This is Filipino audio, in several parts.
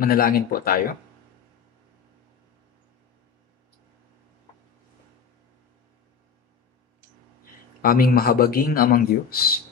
Manalangin po tayo. Aming mahabaging amang Diyos,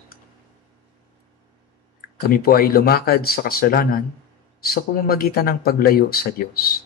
kami po ay lumakad sa kasalanan sa pamamagitan ng paglayo sa Diyos.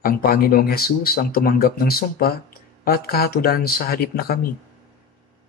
Ang Panginoong Yesus ang tumanggap ng sumpa at kahatulan sa halip na kami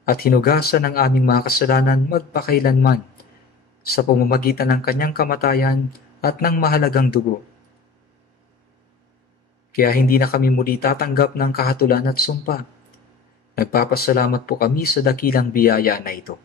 at hinugasan ng aming mga kasalanan magpakailanman sa pamamagitan ng kanyang kamatayan at ng mahalagang dugo. Kaya hindi na kami muli tatanggap ng kahatulan at sumpa Nagpapasalamat po kami sa dakilang biyaya na ito.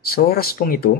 Sa oras pong ito,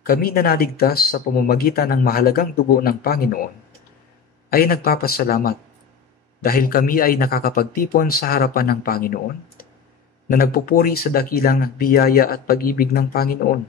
kami na naligtas sa pamamagitan ng mahalagang dugo ng Panginoon, ay nagpapasalamat dahil kami ay nakakapagtipon sa harapan ng Panginoon na nagpupuri sa dakilang biyaya at pag-ibig ng Panginoon.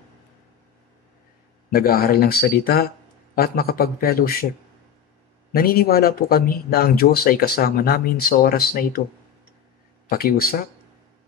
Nag-aaral ng salita at makapag-fellowship. Naniniwala po kami na ang Diyos ay kasama namin sa oras na ito Pakiusap,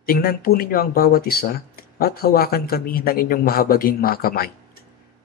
tingnan po ninyo ang bawat isa at hawakan kami ng inyong mahabaging mga kamay.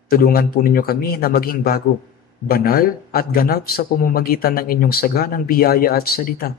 Tulungan po ninyo kami na maging bago, banal at ganap sa pumamagitan ng inyong saganang biyaya at salita.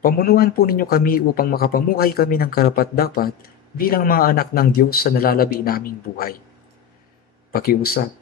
Pamunuan po ninyo kami upang makapamuhay kami ng karapat-dapat bilang mga anak ng Diyos sa nalalabi naming buhay. Pakiusap,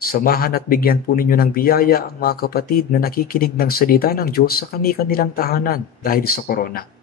samahan at bigyan po ninyo ng biyaya ang mga kapatid na nakikinig ng salita ng Diyos sa kanilang tahanan dahil sa korona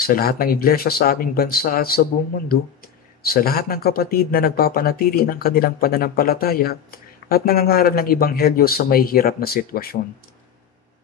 sa lahat ng iglesia sa aming bansa at sa buong mundo, sa lahat ng kapatid na nagpapanatili ng kanilang pananampalataya at nangangaral ng ibanghelyo sa may hirap na sitwasyon.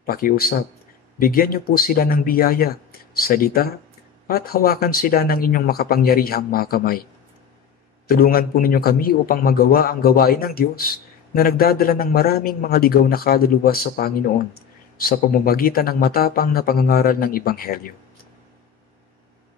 Pakiusap, bigyan niyo po sila ng biyaya, salita, at hawakan sila ng inyong makapangyarihang mga kamay. Tulungan po ninyo kami upang magawa ang gawain ng Diyos na nagdadala ng maraming mga ligaw na kaluluwa sa Panginoon sa pamamagitan ng matapang na pangangaral ng Ibanghelyo.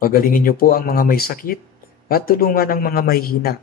Pagalingin niyo po ang mga may sakit at tulungan ang mga may hina.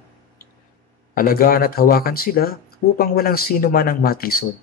Alagaan at hawakan sila upang walang sino man ang matisod.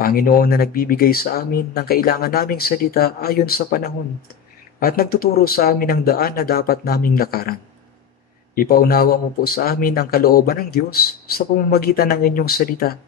Panginoon na nagbibigay sa amin ng kailangan naming salita ayon sa panahon at nagtuturo sa amin ang daan na dapat naming lakaran. Ipaunawa mo po sa amin ang kalooban ng Diyos sa pamamagitan ng inyong salita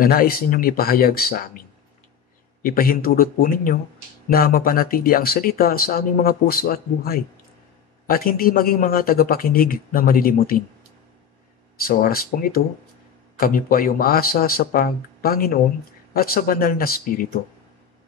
na nais ninyong ipahayag sa amin. Ipahintulot po ninyo na mapanatili ang salita sa aming mga puso at buhay, at hindi maging mga tagapakinig na malilimutin. Sa oras pong ito, kami po ay umaasa sa pag-Panginoon at sa banal na Espiritu.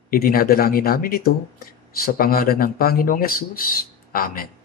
Idinadalangin namin ito sa pangalan ng Panginoong Yesus. Amen.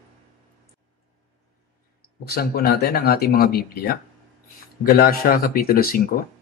Buksan po natin ang ating mga Biblia. Galatia Kapitulo 5,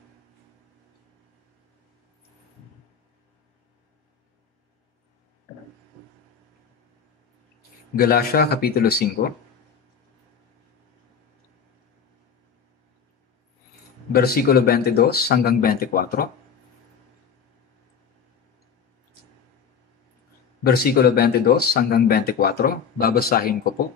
Galacia Kapitulo 5 Versikulo 22 hanggang 24 Versikulo 22 hanggang 24 Babasahin ko po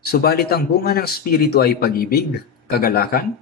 Subalit ang bunga ng Espiritu ay pag-ibig, kagalakan,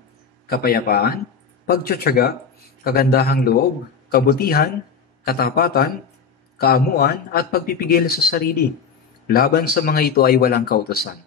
kapayapaan, pagtsatsaga, kagandahang loob, kabutihan, katapatan, kaamuan at pagpipigil sa sarili Laban sa mga ito ay walang kautosan.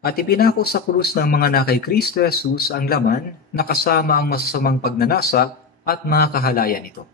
At ipinako sa krus ng mga na kay Kristo Jesus ang laman na kasama ang masasamang pagnanasa at mga kahalayan nito.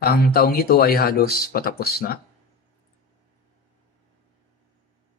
Ang taong ito ay halos patapos na.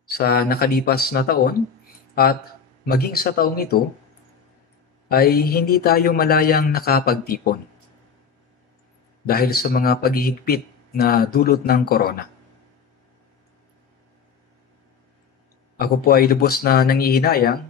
Sa nakalipas na taon at maging sa taong ito ay hindi tayo malayang nakapagtipon dahil sa mga paghihigpit na dulot ng corona. Ako po ay lubos na nangihinayang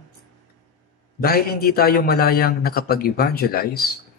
dahil hindi tayo malayang nakapag-evangelize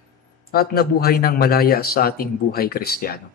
at nabuhay ng malaya sa ating buhay kristyano.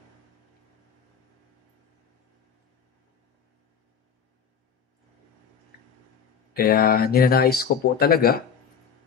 Kaya ninanais ko po talaga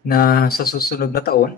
na sa susunod na taon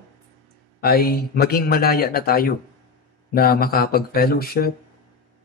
ay maging malaya na tayo na makapag-fellowship,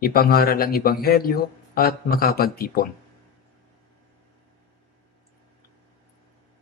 ipangaral ang Ibanghelyo, at makapagtipon.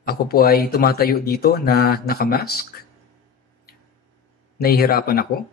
Ako po ay tumatayo dito na nakamask. Nahihirapan ako.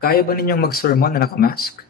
Kaya ba ninyong mag-sermon na nakamask?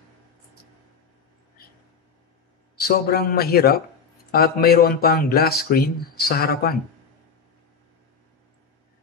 Sobrang mahirap at mayroon pang glass screen sa harapan.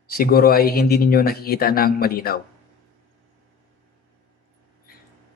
Siguro ay hindi ninyo nakikita ng malinaw.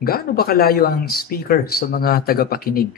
Gaano ba kalayo ang speaker sa mga tagapakinig?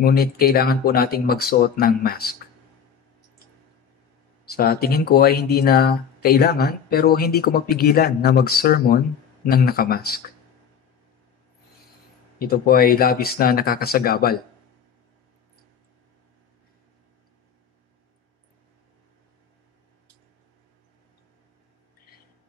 Ngunit kailangan po nating magsuot ng mask. Sa tingin ko ay hindi na kailangan pero hindi ko mapigilan na mag-sermon ng nakamask. Ito po ay labis na nakakasagabal.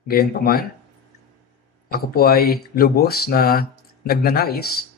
Gayunpaman, ako po ay lubos na nagnanais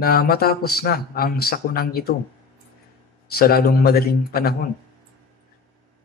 na matapos na ang sakunang ito sa lalong madaling panahon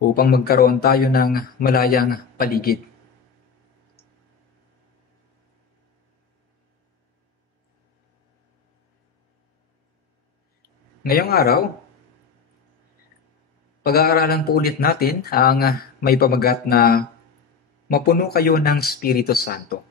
upang magkaroon tayo ng malayang paligid. Ngayong araw, pag-aaralan po ulit natin ang may pamagat na mapuno kayo ng Espiritu Santo.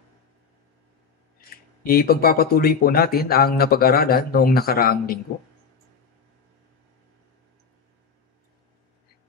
Ipagpapatuloy po natin ang napag-aralan noong nakaraang linggo.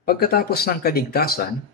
Pagkatapos ng kaligtasan,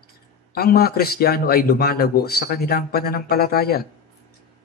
ang mga Kristiyano ay lumalago sa kanilang pananampalataya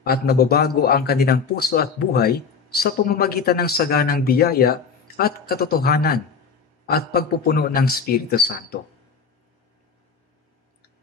at nababago ang kanilang puso at buhay sa pamamagitan ng saganang biyaya at katotohanan at pagpupuno ng Espiritu Santo.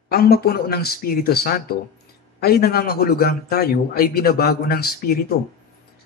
Ang mapuno ng Espiritu Santo ay nangangahulugang tayo ay binabago ng Espiritu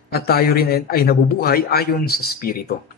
at tayo rin ay nabubuhay ayon sa Espiritu.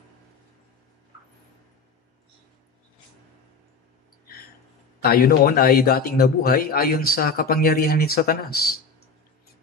Tayo noon ay dating nabuhay ayon sa kapangyarihan ni Satanas,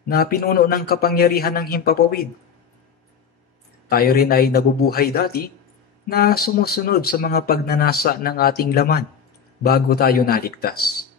na pinuno ng kapangyarihan ng himpapawid. Tayo rin ay nabubuhay dati na sumusunod sa mga pagnanasa ng ating laman bago tayo naligtas.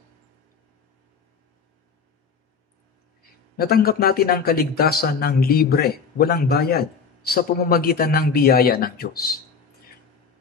Natanggap natin ang kaligtasan ng libre, walang bayad, sa pamamagitan ng biyaya ng Diyos.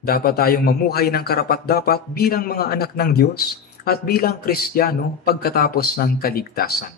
Dapat tayong mamuhay ng karapat-dapat bilang mga anak ng Diyos at bilang Kristiyano pagkatapos ng kaligtasan.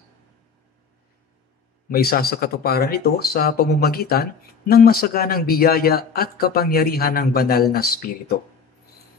May isa sa katuparan ito sa pamamagitan ng masaganang biyaya at kapangyarihan ng banal na Espiritu.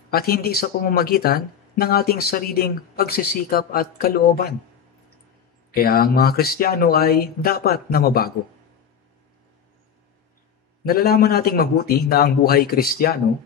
At hindi sa pamamagitan ng ating sariling pagsisikap at kalooban. Kaya ang mga Kristiyano ay dapat na mabago. Nalalaman nating mabuti na ang buhay Kristiyano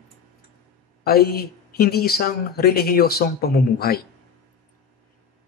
ay hindi isang relihiyosong pamumuhay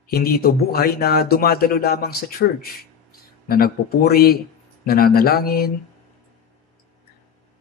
hindi ito buhay na dumadalo lamang sa church, na nagpupuri, nananalangin,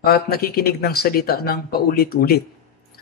at nakikinig ng salita ng paulit-ulit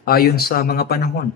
ayon sa mga panahon.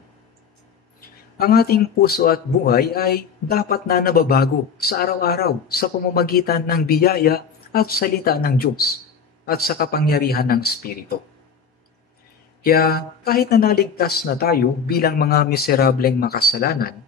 Ang ating puso at buhay ay dapat na nababago sa araw-araw sa pamamagitan ng biyaya at salita ng Diyos at sa kapangyarihan ng Espiritu. Kaya kahit na naligtas na tayo bilang mga miserableng makasalanan,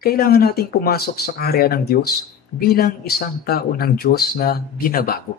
kailangan nating pumasok sa kaharian ng Diyos bilang isang tao ng Diyos na binabago.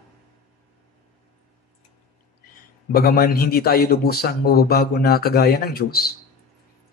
Bagaman hindi tayo lubusang mababago na kagaya ng Diyos,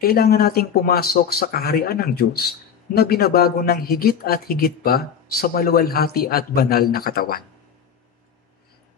kailangan nating pumasok sa kaharian ng Diyos na binabago ng higit at higit pa sa maluwalhati at banal na katawan.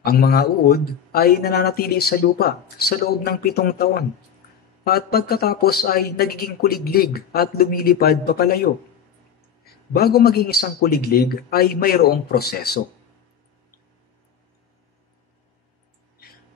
Ang mga uod ay nananatili sa lupa sa loob ng pitong taon at pagkatapos ay nagiging kuliglig at lumilipad papalayo. Bago maging isang kuliglig ay mayroong proseso.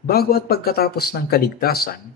Bago at pagkatapos ng kaligtasan,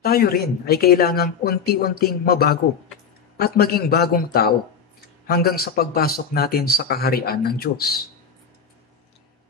tayo rin ay kailangang unti-unting mabago at maging bagong tao hanggang sa pagpasok natin sa kaharian ng Diyos.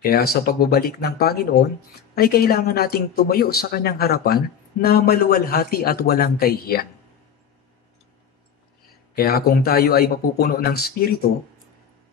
Kaya sa pagbabalik ng Panginoon ay kailangan nating tumayo sa kanyang harapan na maluwalhati at walang kahihiyan. Kaya kung tayo ay mapupuno ng Espiritu,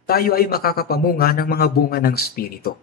tayo ay makakapamunga ng mga bunga ng Espiritu.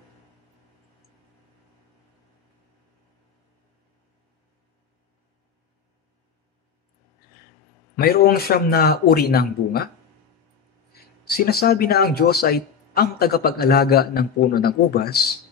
Mayroong siyam na uri ng bunga. Sinasabi na ang Diyos ay ang tagapag-alaga ng puno ng ubas.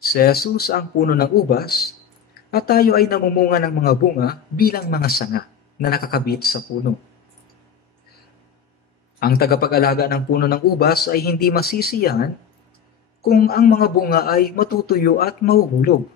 Si Jesus ang puno ng ubas at tayo ay namumunga ng mga bunga bilang mga sanga na nakakabit sa puno. Ang tagapag-alaga ng puno ng ubas ay hindi masisiyahan kung ang mga bunga ay matutuyo at mahuhulog.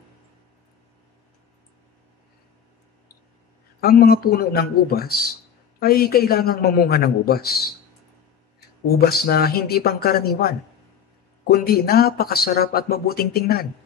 Ang mga puno ng ubas ay kailangang mamunga ng ubas. Ubas na hindi pangkaraniwan kundi napakasarap at mabuting tingnan.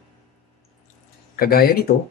Kagaya nito,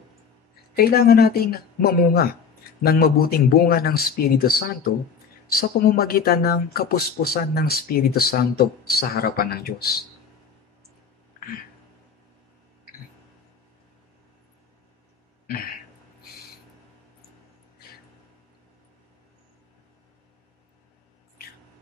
kailangan nating mamunga ng mabuting bunga ng Espiritu Santo sa pamamagitan ng kapuspusan ng Espiritu Santo sa harapan ng Diyos.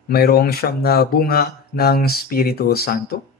Mayroong siyam na bunga ng Espiritu Santo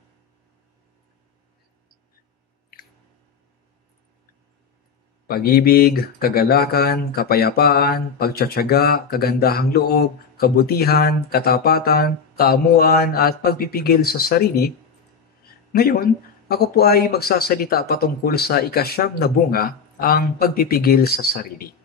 Pag-ibig, kagalakan, kapayapaan, pagtsatsaga, kagandahang loob, kabutihan, katapatan, kaamuan, at pagpipigil sa sarili. Ngayon, ako po ay magsasalita patungkol sa ikasyam na bunga, ang pagpipigil sa sarili.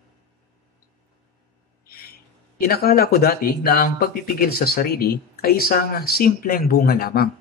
Inakala ko dati na ang pagpipigil sa sarili ay isang simpleng bunga lamang.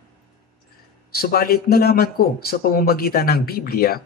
Subalit nalaman ko sa pamamagitan ng Biblia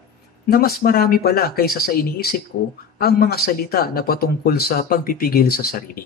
na mas marami pala kaysa sa iniisip ko ang mga salita na patungkol sa pagpipigil sa sarili.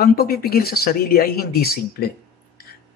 Ang pagpipigil sa sarili ay hindi simple.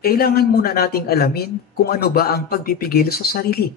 Kailangan muna nating alamin kung ano ba ang pagpipigil sa sarili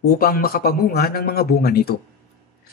upang makapamunga ng mga bunga nito.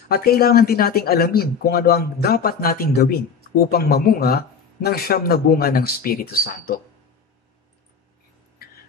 At kailangan din nating alamin kung ano ang dapat nating gawin upang mamunga ng siyam na bunga ng Espiritu Santo.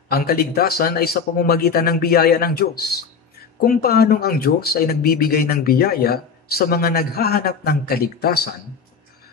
Ang kaligtasan ay sa pamamagitan ng biyaya ng Diyos kung paanong ang Diyos ay nagbibigay ng biyaya sa mga naghahanap ng kaligtasan,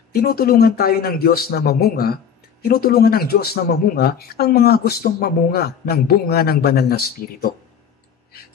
tinutulungan tayo ng Diyos na mamunga, tinutulungan ng Diyos na mamunga ang mga gustong mamunga ng bunga ng banal na spirito.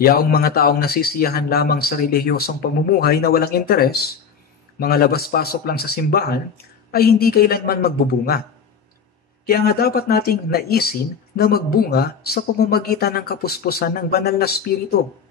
Yaong mga taong nasisiyahan lamang sa relihiyosong pamumuhay na walang interes, mga labas-pasok lang sa simbahan, ay hindi kailanman magbubunga. Kaya nga dapat nating naisin na magbunga sa pamamagitan ng kapuspusan ng banal na spirito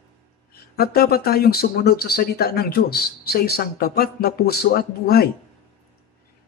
at dapat tayong sumunod sa salita ng Diyos sa isang tapat na puso at buhay.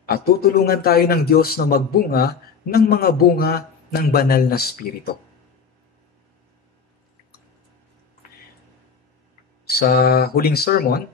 At tutulungan tayo ng Diyos na magbunga ng mga bunga ng banal na spirito. Sa huling sermon,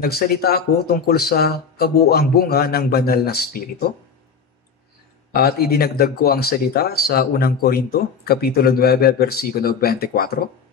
nagsalita ako tungkol sa kabuuang bunga ng banal na spirito. At idinagdag ko ang salita sa unang Korinto, Kapitulo 9, versikulo 24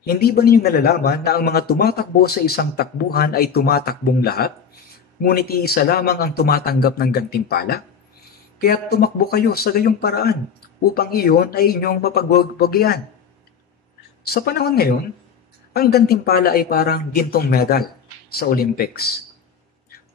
Hindi ba ninyo nalalaman na ang mga tumatakbo sa isang takbuhan ay tumatakbong lahat, ngunit iisa lamang ang tumatanggap ng gantimpala? Kaya tumakbo kayo sa gayong paraan upang iyon ay inyong mapagwagyan. Sa panahon ngayon, ang gantimpala ay parang gintong medal sa Olympics.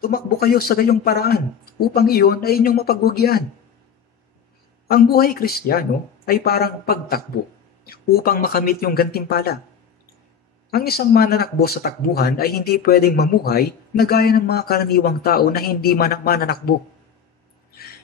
Tumakbo kayo sa gayong paraan upang iyon ay inyong mapagwagyan. Ang buhay kristyano ay parang pagtakbo upang makamit yung gantimpala ang isang mananakbo sa takbuhan ay hindi pwedeng mamuhay na gaya ng mga karaniwang tao na hindi man mananakbo.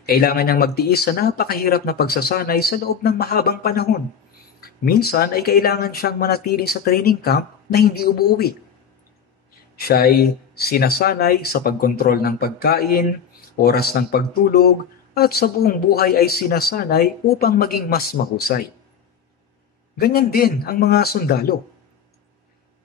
Kailangan niyang magtiis sa napakahirap na pagsasanay sa loob ng mahabang panahon. Minsan ay kailangan siyang manatili sa training camp na hindi umuwi. Siya ay sinasanay sa pagkontrol ng pagkain, oras ng pagtulog, at sa buong buhay ay sinasanay upang maging mas mahusay. Ganyan din ang mga sundalo.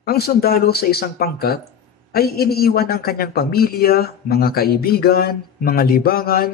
Ang sundalo sa isang pangkat ay iniiwan ang kanyang pamilya, mga kaibigan, mga libangan,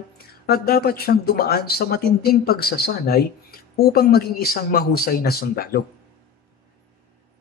at dapat siyang dumaan sa matinding pagsasanay upang maging isang mahusay na sundalo.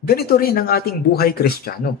Ganito rin ang ating buhay kristyano.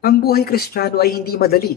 Ang buhay kristyano ay hindi madali.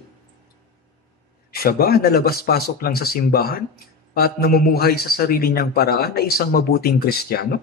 Siya ba nalabas-pasok lang sa simbahan at namumuhay sa sarili niyang paraan na isang mabuting kristyano?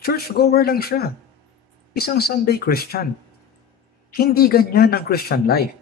Churchgoer lang siya isang Sunday Christian. Hindi ganyan ang Christian life.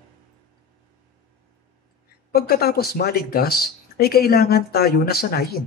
Pagkatapos maligtas, ay kailangan tayo na sanayin.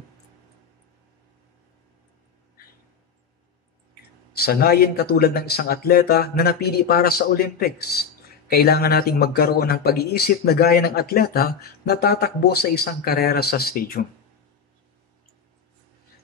Sanayin katulad ng isang atleta na napili para sa Olympics. Kailangan nating magkaroon ng pag-iisip na gaya ng atleta na tatakbo sa isang karera sa stadium.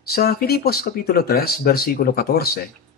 Sa Filipos Kapitulo 3, versikulo 14,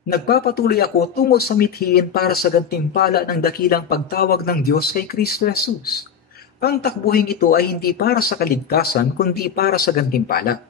Nagpapatuloy ako tungo sa mithiin para sa gantimpala ng dakilang pagtawag ng Diyos kay Kristo Jesus. Ang takbuhin ito ay hindi para sa kaligtasan, kundi para sa gantimpala.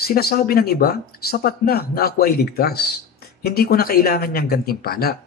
Sinasabi ng iba, sapat na na ako ay ligtas. hindi ko na kailangan niyang gantimpala.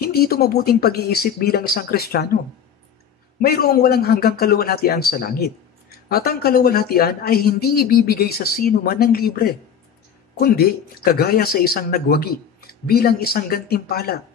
Hindi ito mabuting pag-iisip bilang isang Kristiyano. Mayroong walang hanggang kaluwalhatian sa langit. At ang kaluwalhatian ay hindi ibibigay sa sino man ng libre, kundi kagaya sa isang nagwagi bilang isang gantimpala.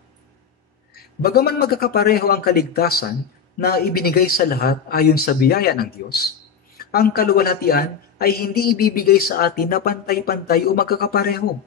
Bagaman magkakapareho ang kaligtasan na ibinigay sa lahat ayon sa biyaya ng Diyos, ang kaluwalhatian ay hindi ibibigay sa atin na pantay-pantay o magkakapareho.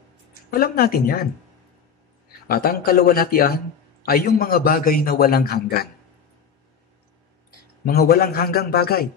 Alam natin yan. At ang kaluwalhatian ay yung mga bagay na walang hanggan. Mga walang hanggang bagay.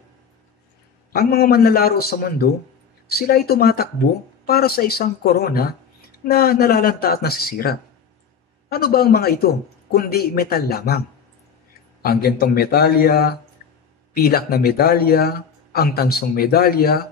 Ang mga manlalaro sa mundo, sila ay tumatakbo para sa isang korona na nalalanta at nasisira. Ano ba ang mga ito, kundi metal lamang? Ang gentong medalya, pilak na medalya, ang tansong medalya,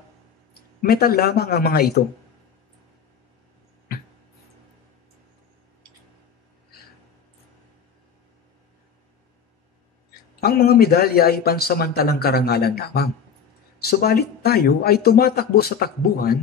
metal lamang ang mga ito. Ang mga medalya ay pansamantalang karangalan lamang. Subalit tayo ay tumatakbo sa takbuhan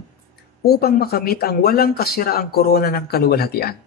upang makamit ang walang kasiraang korona ng kaluwalhatian.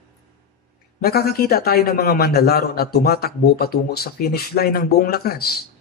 Nakakakita tayo ng mga manlalaro na tumatakbo patungo sa finish line ng buong lakas.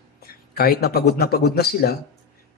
Kahit na pagod na pagod na sila,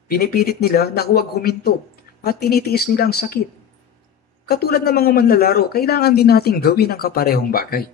pinipilit nila na huwag huminto at tinitiis nila ang sakit. Katulad ng mga manlalaro, kailangan din nating gawin ang kaparehong bagay.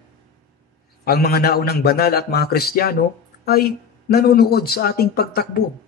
Ang mga naunang banal at mga Kristiyano ay nanonood sa ating pagtakbo.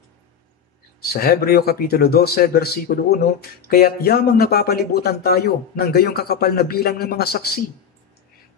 Sa Hebreo Kapitulo 12, versikulo 1, kaya't yamang napapalibutan tayo ng gayong kakapal na bilang ng mga saksi.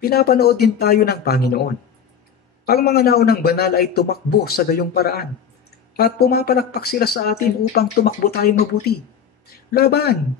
Pinapanood din tayo ng Panginoon. Ang mga naunang banal ay tumakbo sa gayong paraan at pumapalakpak sila sa atin upang tumakbo tayong mabuti. Laban!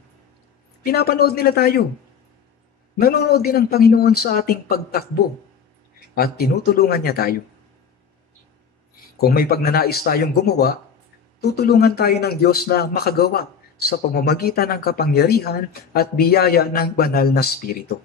Pinapanood nila tayo. Nanonood din ang Panginoon sa ating pagtakbo at tinutulungan niya tayo. Kung may pagnanais tayong gumawa, tutulungan tayo ng Diyos na makagawa sa pamamagitan ng kapangyarihan at biyaya ng banal na Spirito.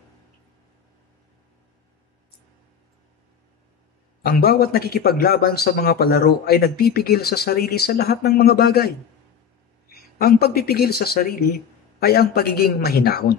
Ang bawat nakikipaglaban sa mga palaro ay nagpipigil sa sarili sa lahat ng mga bagay. Ang pagpipigil sa sarili ay ang pagiging mahinahon.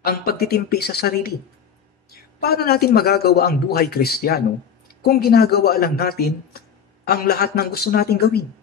Ang pagtitimpi sa sarili. Paano natin magagawa ang buhay kristyano kung ginagawa lang natin ang lahat ng gusto nating gawin.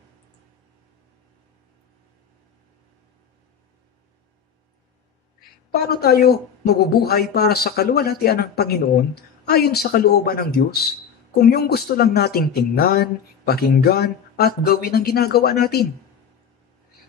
Paano tayo mabubuhay para sa kaluwalhatian ng Panginoon ayon sa kalooban ng Diyos kung yung gusto lang nating tingnan, pakinggan, at gawin ang ginagawa natin?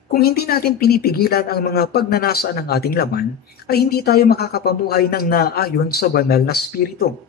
Kung hindi natin pinipigilan ang mga pagnanasa ng ating laman, ay hindi tayo makakapamuhay ng naayon sa banal na spirito.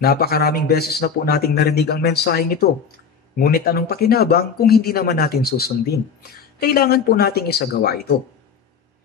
Napakaraming beses na po nating narinig ang mensaheng ito. Ngunit anong pakinabang kung hindi naman natin susundin? Kailangan po nating isagawa ito.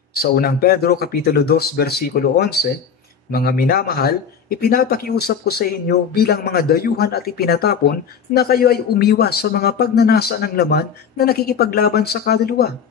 Sa unang Pedro Kapitulo 2 versikulo 11, Mga minamahal, ipinapakiusap ko sa inyo bilang mga dayuhan at ipinatapon na kayo ay umiwas sa mga pagnanasa ng laman na nakikipaglaban sa kaluluwa.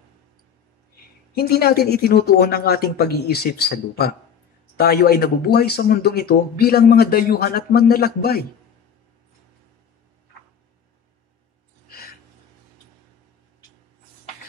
Hindi natin itinutuon ang ating pag-iisip sa lupa tayo ay nabubuhay sa mundong ito bilang mga dayuhan at manlalakbay.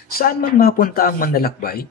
Saan man mapunta ang manlalakbay,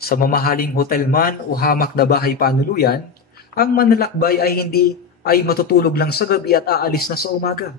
sa mamahaling hotel man o hamak na bahay panuluyan, ang manlalakbay ay hindi ay matutulog lang sa gabi at aalis na sa umaga.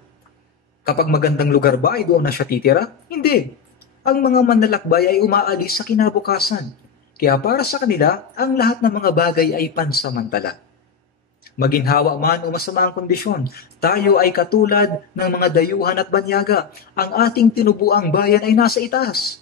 Kapag magandang lugar ba ay doon na siya titira? Hindi. Ang mga manlalakbay ay umaalis sa kinabukasan kaya para sa kanila, ang lahat ng mga bagay ay pansamantala. Maginhawa man o masama ang kondisyon, tayo ay katulad ng mga dayuhan at banyaga. Ang ating tinubuang bayan ay nasa itaas.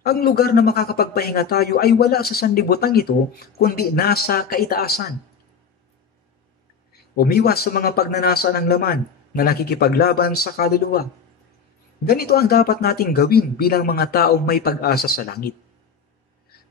Ang lugar na makakapagpahinga tayo ay wala sa sanlibutan ito, kundi nasa kaitaasan. Umiwas sa mga pagnanasa ng laman na nakikipaglaban sa kaluluwa. Ganito ang dapat nating gawin bilang mga taong may pag-asa sa langit.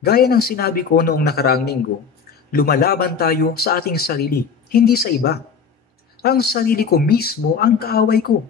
Gaya ng sinabi ko noong nakaraang linggo, lumalaban tayo sa ating sarili, hindi sa iba. Ang sarili ko mismo ang kaaway ko.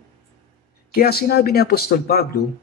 Kaya sinabi ni Apostol Pablo,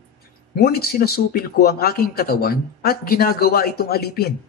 Ngunit sinasupil ko ang aking katawan at ginagawa itong alipin.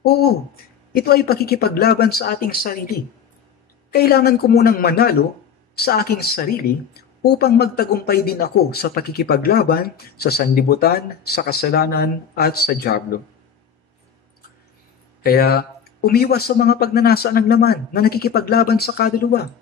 Oo, ito ay pakikipaglaban sa ating sarili. Kailangan ko munang manalo sa aking sarili upang magtagumpay din ako sa pakikipaglaban sa sanlibutan, sa kasalanan at sa jablo. Kaya umiwas sa mga pagnanasa ng laman na nakikipaglaban sa kaluluwa.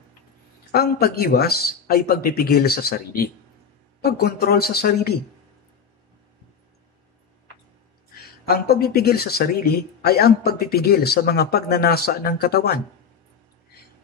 Ang pag-iwas ay pagpipigil sa sarili, pagkontrol sa sarili. Ang pagpipigil sa sarili ay ang pagpipigil sa mga pagnanasa ng katawan.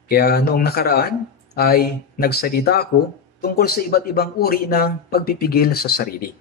Kaya noong nakaraan ay nagsalita ako tungkol sa iba't ibang uri ng pagpipigil sa sarili.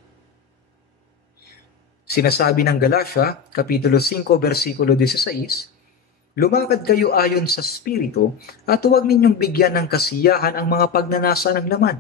Sinasabi ng Galatia, Kapitulo 5, versikulo 16, Lumakad kayo ayon sa Espiritu at huwag ninyong bigyan ng kasiyahan ang mga pagnanasa ng laman.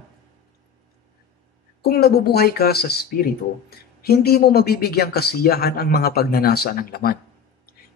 Kung nabubuhay ka sa Espiritu, hindi mo mabibigyang kasiyahan ang mga pagnanasa ng laman.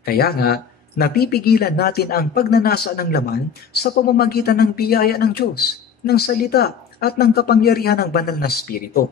Kaya nga, napipigilan natin ang pagnanasa ng laman sa pamamagitan ng biyaya ng Diyos, ng salita at ng kapangyarihan ng banal na Espiritu.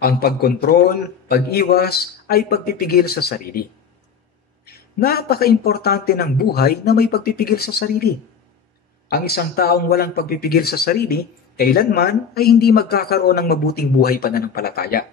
Ang pagkontrol, pag-iwas ay pagpipigil sa sarili Napaka-importante ng buhay na may pagpipigil sa sarili. Ang isang taong walang pagpipigil sa sarili, kailanman ay hindi magkakaroon ng mabuting buhay pananampalataya.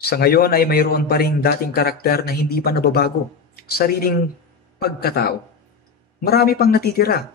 Sa ngayon ay mayroon pa rin dating karakter na hindi pa nababago, sariling pagkatao. Marami pang natitira.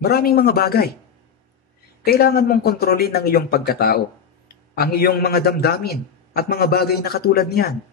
Maraming mga bagay. Kailangan mong kontrolin ang iyong pagkatao, ang iyong mga damdamin at mga bagay na katulad niyan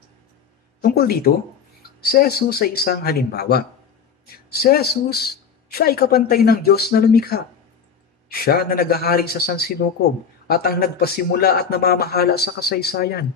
Tungkol dito, si Jesus ay isang halimbawa. Si Jesus, siya ay kapantay ng Diyos na lumikha. Siya na nagahari sa San Sinukob at ang nagpasimula at namamahala sa kasaysayan.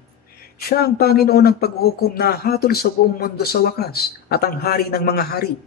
Siya ang Panginoon ng paghukom na hatol sa buong mundo sa wakas at ang hari ng mga hari.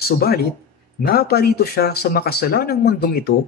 Subalit, naparito siya sa makasalanang mundong ito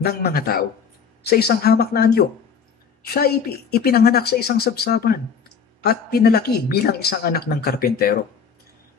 ng mga tao sa isang hamak na anyo. Siya ipi- ipinanganak sa isang sabsaban at pinalaki bilang isang anak ng karpentero.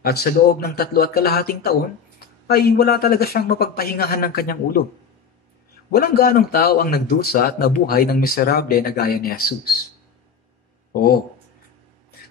At sa loob ng tatlo at kalahating taon, ay wala talaga siyang mapagpahingahan ng kanyang ulo. Walang ganong tao ang nagdusa at nabuhay ng miserable na gaya ni Jesus. Oo,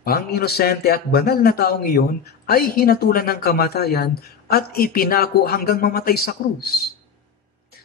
ang inosente at banal na taong iyon ay hinatulan ng kamatayan at ipinako hanggang mamatay sa krus.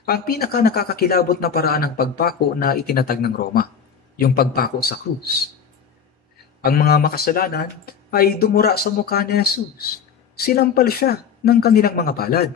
Ang pinaka nakakakilabot na paraan ng pagpako na itinatag ng Roma, yung pagpako sa krus. Ang mga makasalanan ay dumura sa mukha ni Jesus. Sinampal siya ng kanilang mga palad.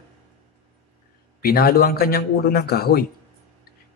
Pinalo ang kanyang ulo ng kahoy.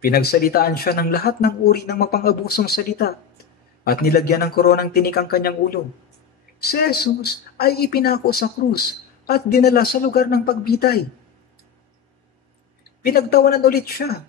Pinagsalitaan siya ng lahat ng uri ng mapangabusong salita at nilagyan ng koronang tinik ang kanyang ulo. Si Jesus ay ipinako sa krus at dinala sa lugar ng pagbitay. Pinagtawanan ulit siya.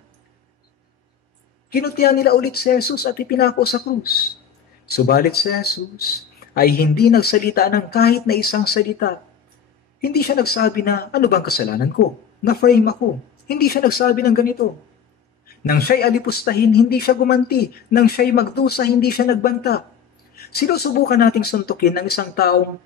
Kinutihan nila ulit si Jesus at ipinako sa krus. Subalit si Jesus ay hindi nagsalita ng kahit na isang salita. Hindi siya nagsabi na, ano bang kasalanan ko? Na-frame ako. Hindi siya nagsabi ng ganito. Nang siya'y alipustahin, hindi siya gumanti. Nang siya'y magdusa, hindi siya nagbanta. Sinusubukan nating suntukin ang isang taong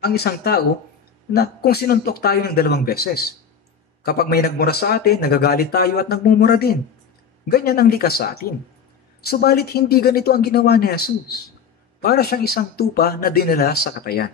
ang isang tao na kung sinuntok tayo ng dalawang beses. Kapag may nagmura sa atin, nagagalit tayo at nagmumura din. Ganyan ang likas sa atin. Subalit hindi ganito ang ginawa ni Jesus. Para siyang isang tupa na dinala sa katayan.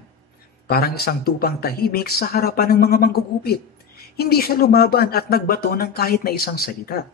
Parang isang tupang tahimik sa harapan ng mga manggugupit. Hindi siya lumaban at nagbato ng kahit na isang salita.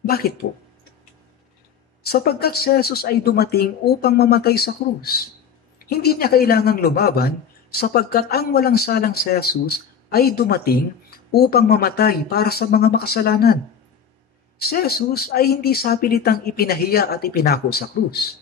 Bakit po? Sapagkat si Jesus ay dumating upang mamatay sa krus. Hindi niya kailangang lumaban sapagkat ang walang salang si Jesus ay dumating upang mamatay para sa mga makasalanan. Si Jesus ay hindi sapilitang ipinahiya at ipinako sa krus.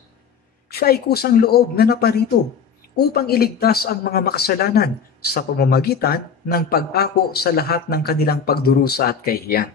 Siya ay kusang loob na naparito upang iligtas ang mga makasalanan sa pamamagitan ng pag-ako sa lahat ng kanilang pagdurusa at kahihiyan.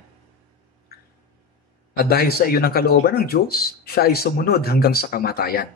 At dahil sa iyo ng kalooban ng Diyos, siya ay sumunod hanggang sa kamatayan.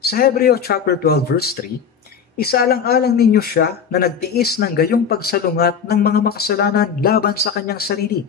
Sa Hebreo chapter 12 verse 3, isalang-alang ninyo siya na nagtiis ng gayong pagsalungat ng mga makasalanan laban sa kanyang sarili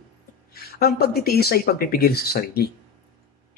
ang pagtitiis ay pagpipigil sa sarili.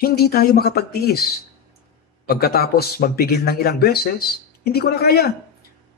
Hindi tayo makapagtiis. Pagkatapos magpigil ng ilang beses, hindi ko na kaya.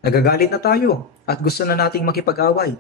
Nagagalit na tayo at gusto na nating makipag-away.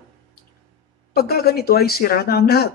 Pagka ganito ay sira na ang lahat.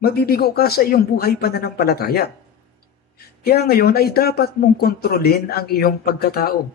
Mabibigo ka sa iyong buhay pananampalataya. Kaya ngayon ay dapat mong kontrolin ang iyong pagkatao.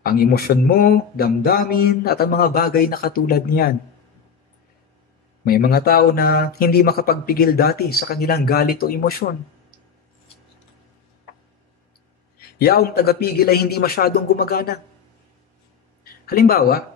Ang emosyon mo, damdamin, at ang mga bagay na katulad niyan. May mga tao na hindi makapagpigil dati sa kanilang galit o emosyon. Yaong tagapigil ay hindi masyadong gumagana. Halimbawa,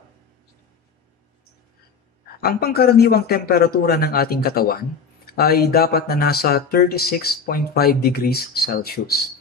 ang pangkaraniwang temperatura ng ating katawan ay dapat na nasa 36.5 degrees Celsius.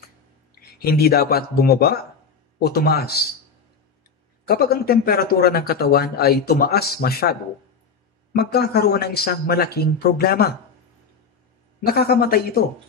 Hindi dapat bumaba o tumaas. Kapag ang temperatura ng katawan ay tumaas masyado, magkakaroon ng isang malaking problema. Nakakamatay ito.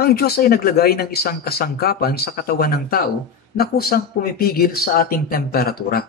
Ang Diyos ay naglagay ng isang kasangkapan sa katawan ng tao na kusang pumipigil sa ating temperatura.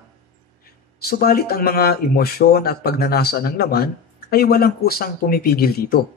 Subalit ang mga emosyon at pagnanasa ng laman ay walang kusang pumipigil dito.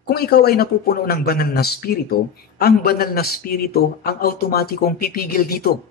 Kung ikaw ay napupuno ng banal na spirito, ang banal na spirito ang automatikong pipigil dito.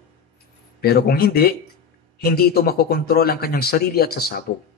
Pero kung hindi, hindi ito makokontrol ang kanyang sarili at sasabog.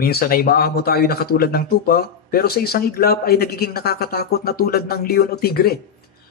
Minsan ay maamo tayo na katulad ng tupa, pero sa isang iglap ay nagiging nakakatakot na tulad ng leon o tigre.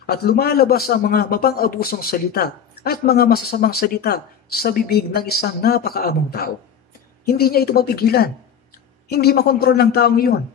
At lumalabas ang mga mapang-abusong salita at mga masasamang salita sa bibig ng isang napakaamong tao. Hindi niya ito mapigilan. Hindi makontrol ng taong iyon.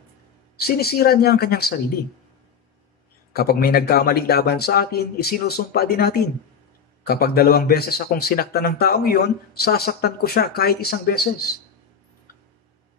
Sinisira niya ang kanyang sarili. Kapag may nagkamali laban sa atin, isinusumpa din natin. Kapag dalawang beses akong sinaktan ng taong iyon, sasaktan ko siya kahit isang beses.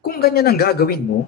Kung ganyan ang gagawin mo,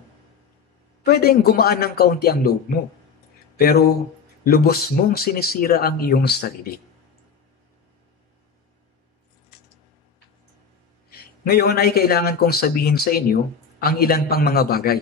pwedeng gumaan ng kaunti ang loob mo. Pero lubos mong sinisira ang iyong sarili. Ngayon ay kailangan kong sabihin sa inyo ang ilan pang mga bagay.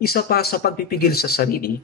Isa pa sa pagpipigil sa sarili,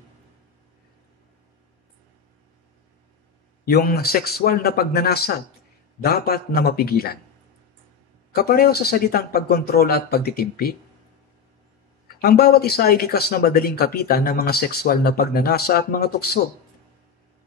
yung sexual na pagnanasa dapat na mapigilan. Kapareho sa salitang pagkontrol at pagtitimpi, ang bawat isa ay likas na madaling kapitan ng mga sexual na pagnanasa at mga tukso.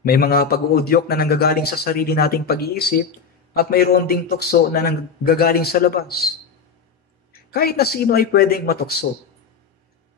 May mga pag-uudyok na nanggagaling sa sarili nating pag-iisip at mayroon ding tukso na nanggagaling sa labas. Kahit na sino ay pwedeng matukso.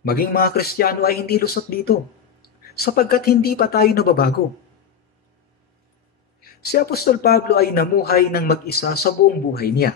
Maging mga Kristiyano ay hindi lusot dito, sapagkat hindi pa tayo nababago. Si Apostol Pablo ay namuhay ng mag-isa sa buong buhay niya.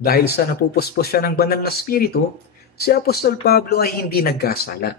Dahil sa napupuspos siya ng banal na spirito, si Apostol Pablo ay hindi nagkasala.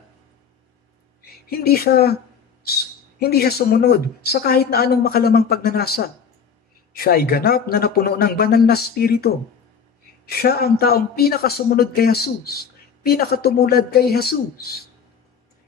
Hindi siya hindi siya sumunod sa kahit na anong makalamang pagnanasa siya ay ganap na napuno ng banal na spirito. Siya ang taong pinakasumunod kay Jesus, pinakatumulad kay Jesus.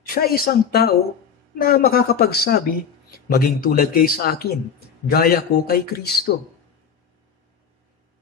Siya ay isang tao na makakapagsabi, maging tulad kay sa akin, gaya ko kay Kristo.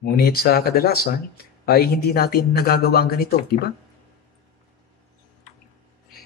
Ngunit sa kadalasan, ay hindi natin nagagawa ang ganito, di ba?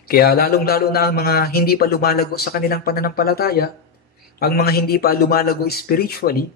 Kaya lalong-lalo na ang mga hindi pa lumalago sa kanilang pananampalataya, ang mga hindi pa lumalago spiritually,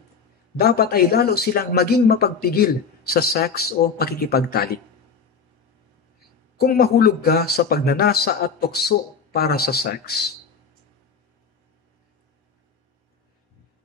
dapat ay lalo silang maging mapagpigil sa sex o pakikipagtalik. Kung mahulog ka sa pagnanasa at tukso para sa sex,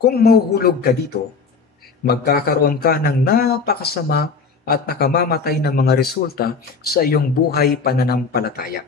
kung mahuhulog ka dito, magkakaroon ka ng napakasama at nakamamatay ng mga resulta sa iyong buhay pananampalataya.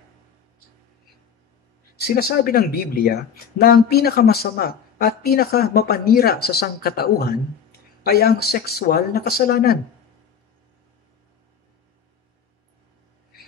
Sinasabi ng Biblia na ang pinakamasama at pinakamapanira sa sangkatauhan ay ang sexual na kasalanan.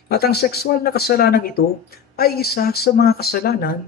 At ang sexual na kasalanan ito ay isa sa mga kasalanan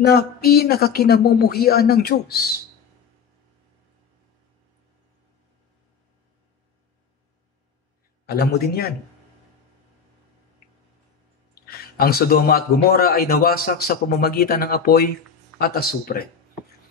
na pinakakinamumuhian ng Diyos. Alam mo din yan. Ang Sodoma at Gomora ay nawasak sa pamamagitan ng apoy at asupre.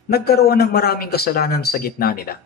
Nagkaroon ng maraming kasalanan sa gitna nila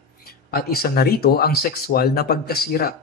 at isa na rito ang sexual na pagkasira.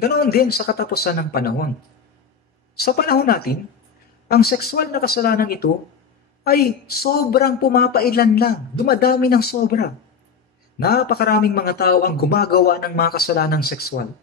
Ganoon din sa katapusan ng panahon. Sa panahon natin, ang sexual na kasalanan ito ay sobrang pumapailan lang, dumadami ng sobra. Napakaraming mga tao ang gumagawa ng mga kasalanang sexual.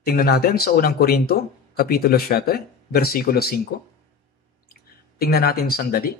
Tingnan natin sa unang Korinto, Kapitulo 7, versikulo 5. Tingnan natin sandali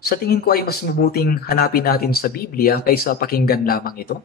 sa tingin ko ay mas mabuting hanapin natin sa Biblia kaysa pakinggan lamang ito.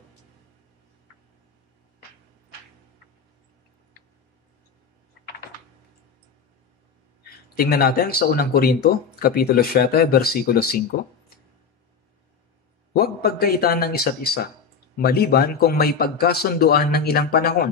Tingnan natin sa unang Korinto, Kapitulo 7, versikulo 5. Huwag pagkaitan ng isa't isa, maliban kung may pagkasunduan ng ilang panahon,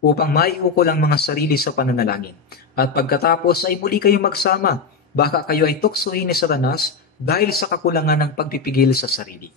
upang maiukol ang mga sarili sa pananalangin. At pagkatapos ay muli kayong magsama, baka kayo ay tuksohin ni Satanas dahil sa kakulangan ng pagpipigil sa sarili.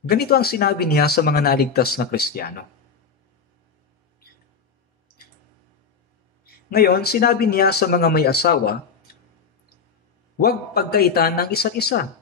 Ganito ang sinabi niya sa mga naligtas na Kristiyano. Ngayon, sinabi niya sa mga may asawa, huwag pagkaitan ng isa't isa.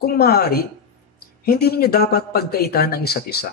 Kung maaari, hindi ninyo dapat pagkaitan ng isa't isa.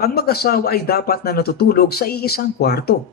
Ang mag-asawa ay dapat na natutulog sa iisang kwarto.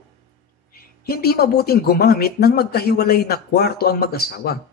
Hindi mabuting gumamit ng magkahiwalay na kwarto ang mag-asawa.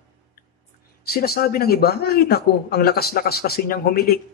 Sinasabi ng iba, ay naku, ang lakas-lakas kasi niyang humilik.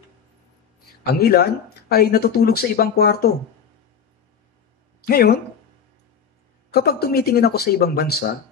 Ang ilan ay natutulog sa ibang kwarto. Ngayon, Kapag tumitingin ako sa ibang bansa,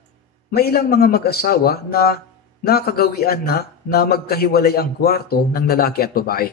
may ilang mga mag-asawa na nakagawian na na magkahiwalay ang kwarto ng lalaki at babae.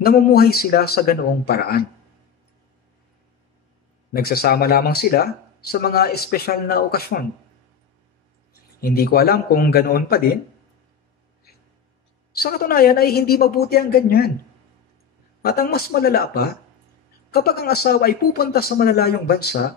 Namumuhay sila sa ganoong paraan. Nagsasama lamang sila sa mga espesyal na okasyon. Hindi ko alam kung ganoon pa din. Sa katunayan ay hindi mabuti ang ganyan. At ang mas malala pa, kapag ang asawa ay pupunta sa malalayong bansa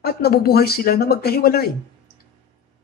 at nabubuhay sila na magkahiwalay.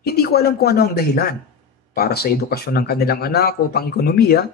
Hindi ko alam kung ano ang dahilan. Para sa edukasyon ng kanilang anak o pang-ekonomiya,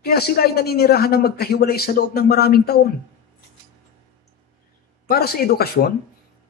kaya sila ay naninirahan na magkahiwalay sa loob ng maraming taon. Para sa edukasyon,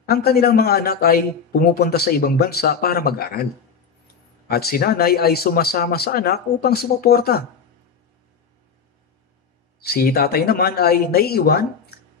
ang kanilang mga anak ay pumupunta sa ibang bansa para mag-aral. At si nanay ay sumasama sa anak upang sumuporta. Si tatay naman ay naiiwan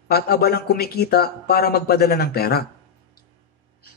at abalang kumikita para magpadala ng pera.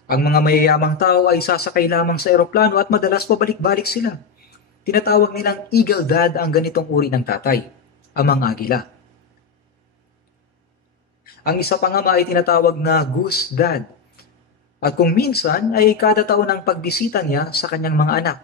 Ang mga mayayamang tao ay sasakay lamang sa eroplano at madalas pabalik-balik sila. Tinatawag nilang eagle dad ang ganitong uri ng tatay, ang mga agila. Ang isa pang ama ay tinatawag na goose dad. At kung minsan ay kada taon ang pagbisita niya sa kanyang mga anak.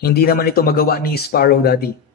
Hindi naman ito magawa ni Sparrow Daddy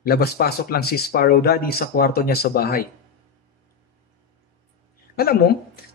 Labas-pasok lang si Sparrow Daddy sa kwarto niya sa bahay. Alam mo,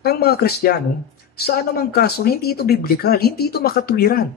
ang mga Kristiyano, sa anumang kaso, hindi ito biblikal, hindi ito makatuwiran.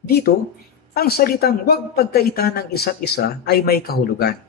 Dito, ang salitang huwag pagkaitan ng isa't isa ay may kahulugan.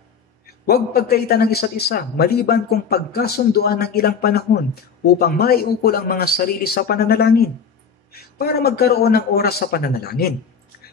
Huwag pagkaitan ng isa't isa, maliban kung pagkasunduan ng ilang panahon upang maiukol ang mga sarili sa pananalangin. Para magkaroon ng oras sa pananalangin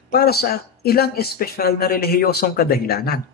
para sa ilang espesyal na relihiyosong kadahilanan.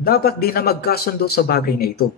Dapat din na magkasundo sa bagay na ito.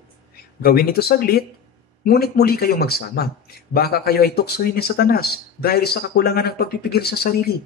Gawin ito saglit, ngunit muli kayong magsama. Baka kayo ay tuksohin ni Satanas dahil sa kakulangan ng pagpipigil sa sarili.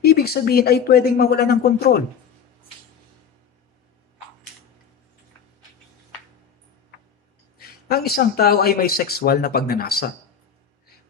Ibig sabihin ay pwedeng mawala ng kontrol. Ang isang tao ay may sexual na pagnanasa.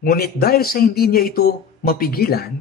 Ngunit dahil sa hindi niya ito mapigilan,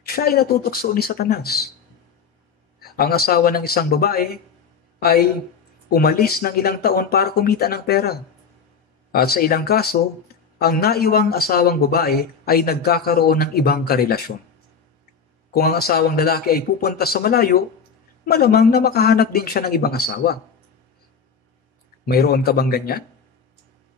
siya ay natutokso ni Satanas. Ang asawa ng isang babae ay umalis ng ilang taon para kumita ng pera. At sa ilang kaso, ang naiwang asawang babae ay nagkakaroon ng ibang karelasyon. Kung ang asawang lalaki ay pupunta sa malayo, malamang na makahanap din siya ng ibang asawa. Mayroon ka bang ganyan?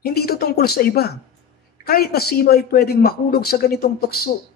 Hindi ito tungkol sa iba. Kahit na sino ay pwedeng mahulog sa ganitong tukso.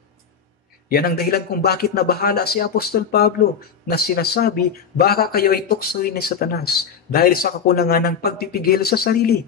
Yan ang dahilan kung bakit nabahala si Apostol Pablo na sinasabi baka kayo ay tuksoin ni Satanas dahil sa kakulangan ng pagpipigil sa sarili.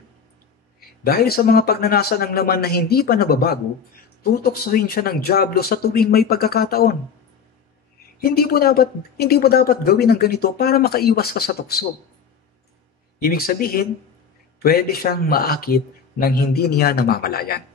Dahil sa mga pagnanasa ng laman na hindi pa nababago, tutuksohin siya ng Diablo sa tuwing may pagkakataon. Hindi mo dapat hindi mo dapat gawin ang ganito para makaiwas ka sa tukso. Ibig sabihin, pwede siyang maakit nang hindi niya namamalayan.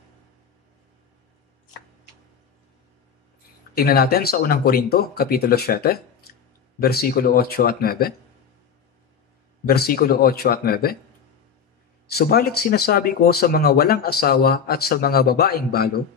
Tingnan natin sa unang Korinto, Kapitulo 7, versikulo 8 at 9. Versikulo 8 at 9. Subalit sinasabi ko sa mga walang asawa at sa mga babaeng balo,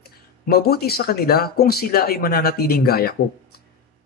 mabuti sa kanila kung sila ay mananatiling gaya ko.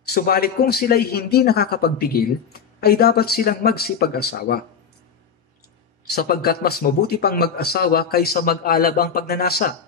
Subalit kung sila ay hindi nakakapagpigil, ay dapat silang magsipag-asawa. Sapagkat mas mabuti pang mag-asawa kaysa mag-alab ang pagnanasa.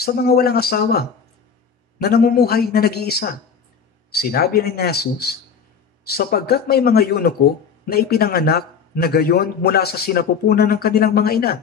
Sa mga walang asawa, na namumuhay na nag-iisa. Sinabi ni Jesus, sapagkat may mga yunoko na ipinanganak na gayon mula sa sinapupunan ng kanilang mga ina,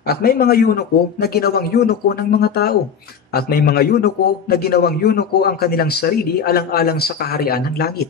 At may mga yunoko na ginawang yunoko ng mga tao. At may mga yunoko na ginawang yunoko ang kanilang sarili alang-alang sa kaharian ng langit.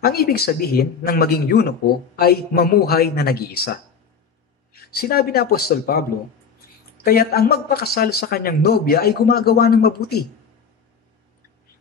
Ang ibig sabihin ng maging yunoko ay mamuhay na nag-iisa. Sinabi ni Apostol Pablo, kaya't ang magpakasal sa kanyang nobya ay gumagawa ng mabuti.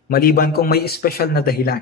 Maliban kung may espesyal na dahilan.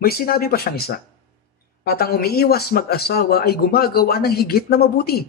May sinabi pa siyang isa, at ang umiiwas mag-asawa ay gumagawa ng higit na mabuti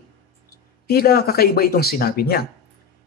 Tila kakaiba itong sinabi niya.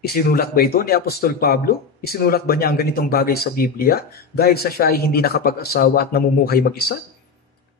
Isinulat ba ito ni Apostol Pablo? Isinulat ba niya ang ganitong bagay sa Biblia dahil sa siya ay hindi nakapag-asawa at namumuhay mag-isa?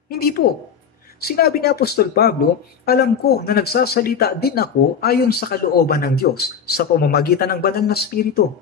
Hindi po. Sinabi ni Apostol Pablo, alam ko na nagsasalita din ako ayon sa kalooban ng Diyos sa pamamagitan ng banal na Espiritu.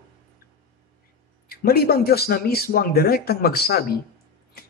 Malibang Diyos na mismo ang direktang magsabi,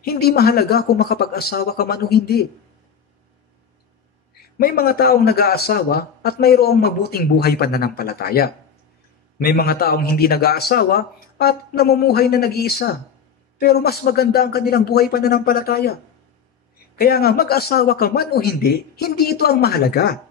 hindi mahalaga kung makapag-asawa ka man o hindi may mga taong nag-aasawa at mayroong mabuting buhay pananampalataya. May mga taong hindi nag-aasawa at namumuhay na nag-iisa. Pero mas maganda ang kanilang buhay pananampalataya. Kaya nga mag-asawa ka man o hindi, hindi ito ang mahalaga.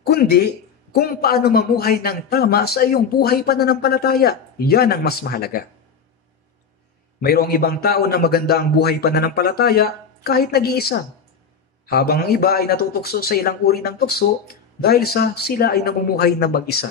Kundi kung paano mamuhay ng tama sa iyong buhay pananampalataya. Yan ang mas mahalaga. Mayroong ibang tao na maganda ang buhay pananampalataya kahit nag-iisa habang ang iba ay natutukso sa ilang uri ng tukso dahil sa sila ay namumuhay na mag-isa.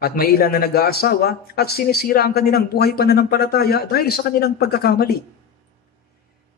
At may ilan na nag-aasawa at sinisira ang kanilang buhay pananampalataya dahil sa kanilang pagkakamali.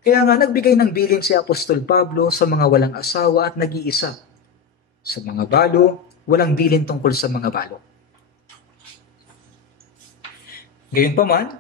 Kaya nga nagbigay ng bilin si Apostol Pablo sa mga walang asawa at nag-iisa. Sa mga balo, walang bilin tungkol sa mga balo. Gayunpaman,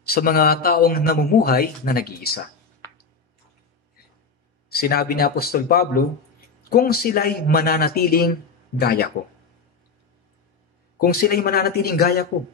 sa mga taong namumuhay na nag-iisa. Sinabi ni Apostol Pablo, kung sila'y mananatiling gaya ko. Kung sila'y mananatiling gaya ko.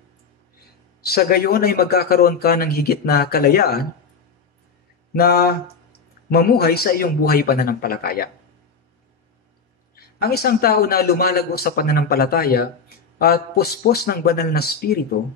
Sa gayon ay magkakaroon ka ng higit na kalayaan na mamuhay sa iyong buhay pananampalataya. Ang isang tao na lumalago sa pananampalataya at puspos ng banal na spirito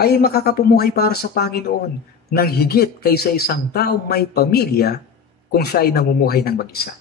ay makakapumuhay para sa Panginoon ng higit kaysa isang taong may pamilya kung siya ay namumuhay ng mag-isa.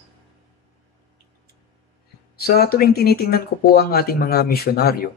Sa tuwing tinitingnan ko po ang ating mga misyonaryo,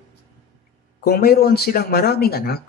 kung mayroon silang maraming anak,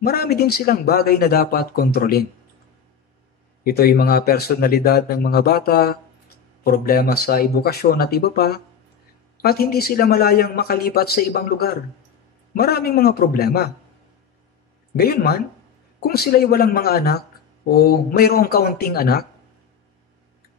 marami din silang bagay na dapat kontrolin. Ito ay mga personalidad ng mga bata, problema sa edukasyon at iba pa, at hindi sila malayang makalipat sa ibang lugar. Maraming mga problema. Gayunman, kung sila'y walang mga anak o mayroong kaunting anak,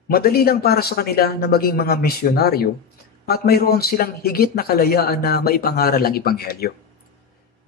Madali lang para sa kanila na maging mga misyonaryo at mayroon silang higit na kalayaan na maipangaral ang Ebanghelyo.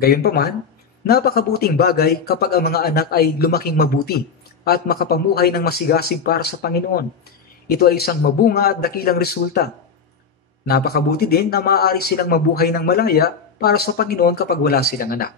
Gayunpaman, napakabuting bagay kapag ang mga anak ay lumaking mabuti at makapamuhay ng masigasig para sa Panginoon. Ito ay isang mabunga at dakilang resulta. Napakabuti din na maaari silang mabuhay ng malaya para sa Panginoon kapag wala silang anak.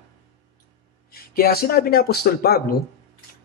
Kaya sinabi ni Apostol Pablo,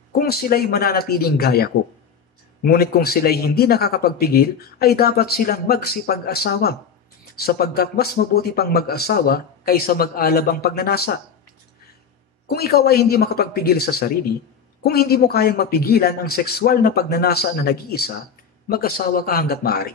kung sila'y mananatiling gaya ko, Ngunit kung sila'y hindi nakakapagpigil, ay dapat silang magsipag-asawa, sapagkat mas mabuti pang mag-asawa kaysa mag-alab ang pagnanasa. Kung ikaw ay hindi makapagpigil sa sarili, kung hindi mo kayang mapigilan ang sexual na pagnanasa na nag-iisa, mag-asawa ka hanggat maaari.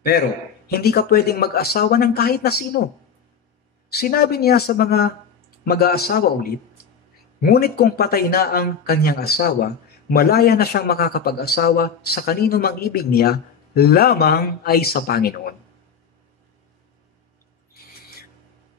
Pero, hindi ka pwedeng mag-asawa ng kahit na sino. Sinabi niya sa mga mag-aasawa ulit, ngunit kung patay na ang kanyang asawa, malaya na siyang makakapag-asawa sa kanino mang ibig niya lamang ay sa Panginoon.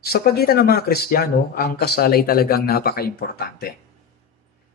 Sa pagitan ng mga Kristiyano, ang kasal ay talagang napaka-importante.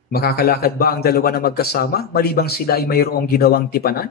Makakalakad ba ang dalawa na magkasama malibang sila ay mayroong ginawang tipanan?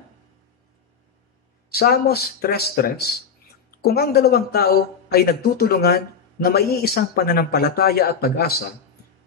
Sa Amos 3.3, kung ang dalawang tao ay nagtutulungan na may iisang pananampalataya at pag-asa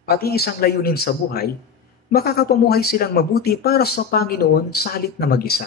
at iisang layunin sa buhay, makakapamuhay silang mabuti para sa Panginoon sa halip na mag-isa.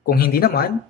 Kung hindi naman,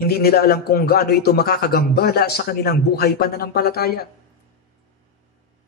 hindi nila alam kung gaano ito makakagambala sa kanilang buhay pananampalataya.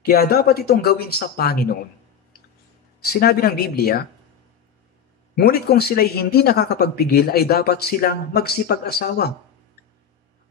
Kaya dapat itong gawin sa Panginoon. Sinabi ng Biblia, Ngunit kung sila'y hindi nakakapagpigil ay dapat silang magsipag-asawa.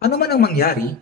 Ano man ang mangyari,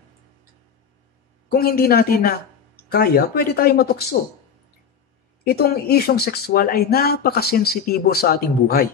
kung hindi natin na kaya, pwede tayong matukso Itong isyong sexual ay napakasensitibo sa ating buhay.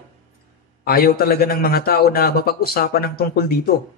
Ayaw talaga ng mga tao na mapag-usapan ng tungkol dito.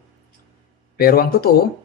Pero ang totoo,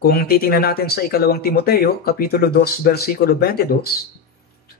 kung titingnan natin sa ikalawang Timoteo, Kapitulo 2, versikulo 22,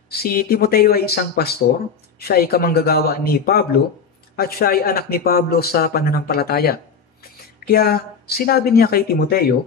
si Timoteo ay isang pastor, siya ay kamanggagawa ni Pablo, at siya ay anak ni Pablo sa pananampalataya. Kaya sinabi niya kay Timoteo,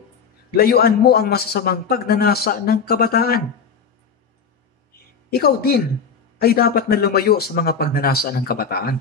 layuan mo ang masasamang pagnanasa ng kabataan. Ikaw din ay dapat na lumayo sa mga pagnanasa ng kabataan.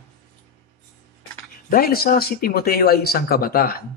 Dahil sa si Timoteo ay isang kabataan,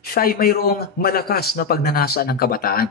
siya ay mayroong malakas na pagnanasa ng kabataan.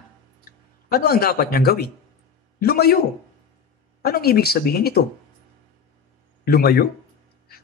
Ano ang dapat niyang gawin? Lumayo. Anong ibig sabihin ito? Lumayo?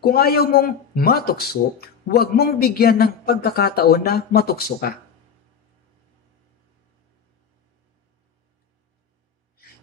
Kung ayaw mong matukso, huwag mong bigyan ng pagkakataon na matukso ka.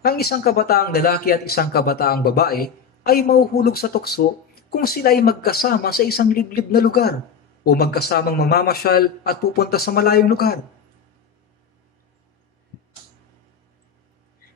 Ang isang kabataang lalaki at isang kabataang babae ay mahuhulog sa tukso kung sila ay magkasama sa isang liblib na lugar o magkasamang mamamasyal at pupunta sa malayong lugar.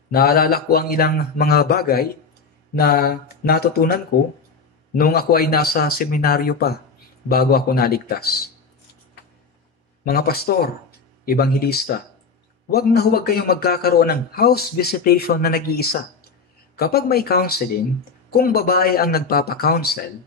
Naalala ko ang ilang mga bagay na natutunan ko noong ako ay nasa seminaryo pa bago ako naligtas. Mga pastor, ibanghilista, huwag na huwag kayong magkakaroon ng house visitation na nag-iisa. Kapag may counseling, kung babae ang nagpapa-counsel,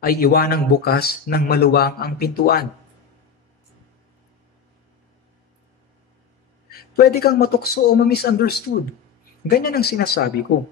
ay iwanang bukas ng maluwang ang pintuan. Pwede kang matukso o ma-misunderstood. Ganyan ang sinasabi ko.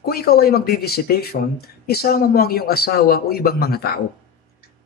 Kung ikaw ay magdi-visitation, isama mo ang iyong asawa o ibang mga tao.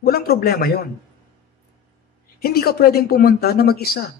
Walang problema yon. Hindi ka pwedeng pumunta na mag-isa.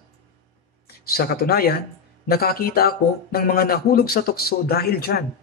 Sa katunayan, nakakita ako ng mga nahulog sa tukso dahil dyan.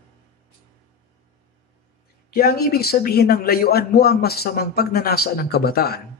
Kaya ang ibig sabihin ng layuan mo ang masasamang pagnanasa ng kabataan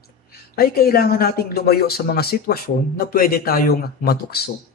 ay kailangan nating lumayo sa mga sitwasyon na pwede tayong matukso.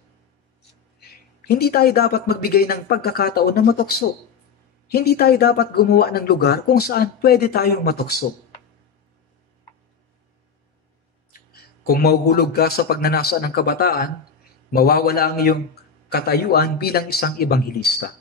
Hindi tayo dapat magbigay ng pagkakataon na matukso. Hindi tayo dapat gumawa ng lugar kung saan pwede tayong matukso. Kung mahuhulog ka sa pagnanasa ng kabataan, mawawala ang iyong katayuan bilang isang ibanghilista.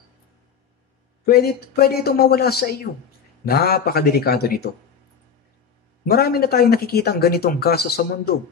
Pwede, pwede itong mawala sa iyo. Napakadelikado nito. Marami na tayong nakikitang ganitong kaso sa mundo.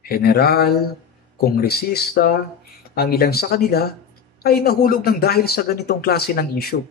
General, kongresista, ang ilang sa kanila ay nahulog ng dahil sa ganitong klase ng issue.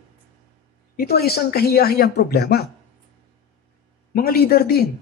Ito ay isang kahiyahiyang problema. Mga leader din.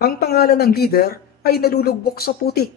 Ang pangalan ng leader ay nalulugbok sa putik.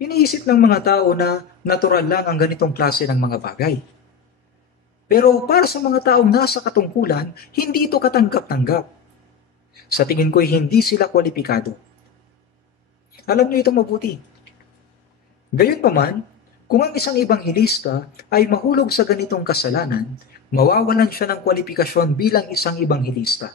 Iniisip ng mga tao na natural lang ang ganitong klase ng mga bagay. Pero para sa mga taong nasa katungkulan, hindi ito katanggap-tanggap. Sa tingin ko'y hindi sila kwalipikado. Alam niyo ito mabuti. Gayon pa man, kung ang isang ibanghilista ay mahulog sa ganitong kasalanan, mawawalan siya ng kwalifikasyon bilang isang ibanghilista.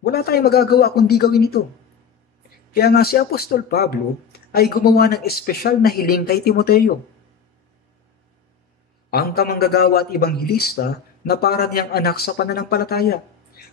Wala tayong magagawa kundi gawin ito. Kaya nga si Apostol Pablo ay gumawa ng espesyal na hiling kay Timoteo. Ang kamanggagawa at ibanghilista na para niyang anak sa pananampalataya.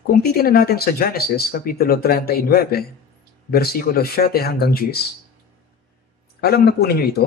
Kung titinan natin sa Genesis, Kapitulo 39, versikulo 7 hanggang 10, alam na po ninyo ito?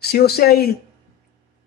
Si Jose ay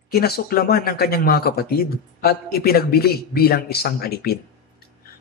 kinasuklaman ng kanyang mga kapatid at ipinagbili bilang isang alipin.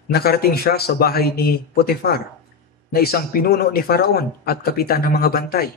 Nakarating siya sa bahay ni Potiphar, na isang pinuno ni Faraon at kapitan ng mga bantay.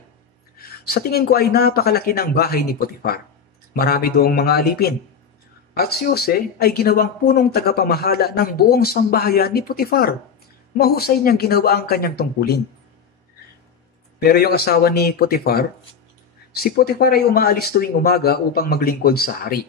Sa tingin ko ay napakalaki ng bahay ni Potiphar. Marami doong mga alipin. At si Jose ay ginawang punong tagapamahala ng buong sambahayan ni Potiphar. Mahusay niyang ginawa ang kanyang tungkulin. Pero yung asawa ni Potiphar, si Potiphar ay umaalis tuwing umaga upang maglingkod sa hari.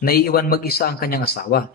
Naiiwan mag-isa ang kanyang asawa.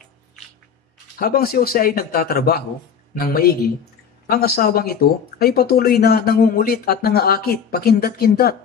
Habang si Jose ay nagtatrabaho ng maigi, ang asawang ito ay patuloy na nangungulit at nangaakit, pakindat-kindat.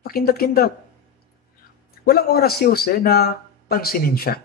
Pakindat-kindat. Walang oras si Jose na pansinin siya.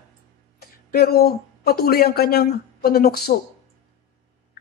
Pero patuloy ang kanyang panunukso.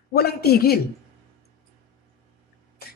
Walang tigil.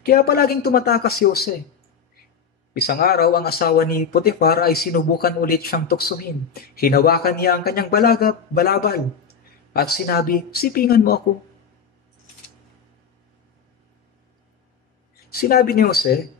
Kaya palaging tumatakas si Jose. Isang araw, ang asawa ni Potiphar ay sinubukan ulit siyang tuksuhin. Hinawakan niya ang kanyang balagap, balabal. At sinabi, sipingan mo ako. Sinabi ni Jose,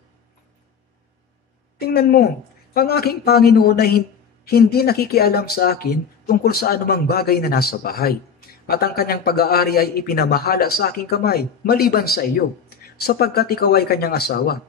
Tingnan mo, ang aking Panginoon ay hindi nakikialam sa akin tungkol sa anumang bagay na nasa bahay. At ang kanyang pag-aari ay ipinamahala sa aking kamay, maliban sa iyo, sapagkat ikaw ay kanyang asawa.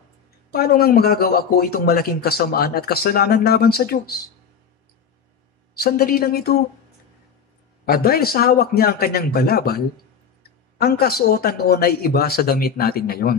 Paano ngang magagawa ko itong malaking kasamaan at kasalanan laban sa Diyos? Sandali lang ito. At dahil sa hawak niya ang kanyang balabal, ang kasuotan noon ay iba sa damit natin ngayon.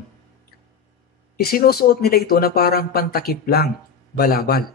Isinusuot nila ito na parang pantakip lang, balabal.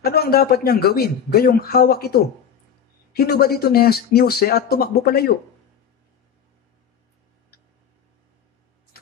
Ano ang dapat niyang gawin? Gayong hawak ito. Hinubad ito ni Jose at tumakbo palayo.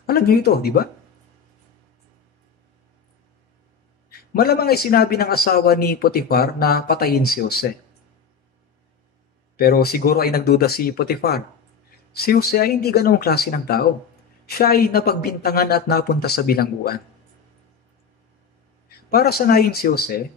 Alam niyo ito, di ba? Malamang ay sinabi ng asawa ni Potiphar na patayin si Jose. Pero siguro ay nagduda si Potiphar. Si Jose ay hindi ganoong klase ng tao siya ay napagbintangan at napunta sa bilangguan. Para sanayin si Jose,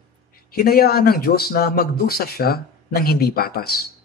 hinayaan ng Diyos na magdusa siya ng hindi patas.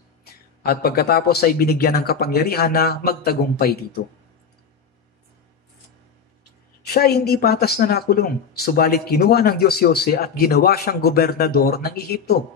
At pagkatapos ay binigyan ng kapangyarihan na magtagumpay dito. Siya ay hindi patas na nakulong, subalit kinuha ng Diyos si Jose at ginawa siyang gobernador ng Ehipto.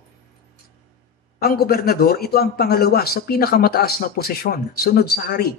Ang gobernador, ito ang pangalawa sa pinakamataas na posisyon, sunod sa hari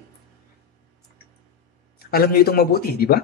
alam niyo itong mabuti, di ba?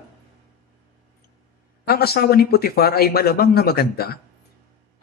Ang asawa ni Potiphar ay malamang na maganda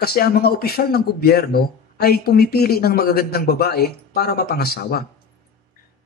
kasi ang mga opisyal ng gobyerno ay pumipili ng magagandang babae para mapangasawa.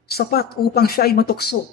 Sapat upang siya ay matukso.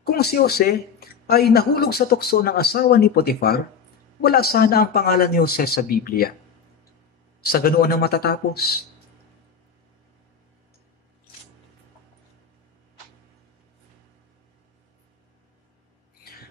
Kung si Jose ay nahulog sa tukso ng asawa ni Potiphar, wala sana ang pangalan ni Jose sa Biblia. Sa ganoon ang matatapos.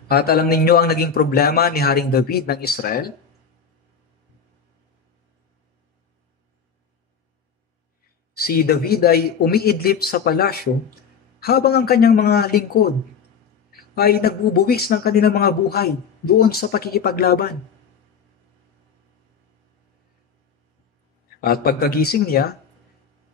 At alam ninyo ang naging problema ni Haring David ng Israel? Si David ay umiidlip sa palasyo habang ang kanyang mga lingkod ay nagbubuwis ng kanilang mga buhay doon sa pakikipaglaban. At pagkagising niya,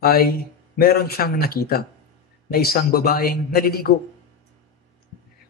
ay meron siyang nakita na isang babaeng naliligo.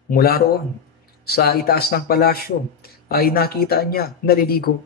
Mula roon, sa itaas ng palasyo ay nakita niya naliligo.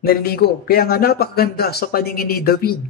Naliligo, kaya nga napakaganda sa paningin ni David.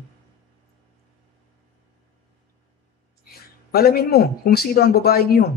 Alamin mo kung sino ang babaeng iyon.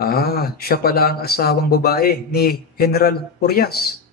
Ah, siya pala ang asawang babae ni General Urias.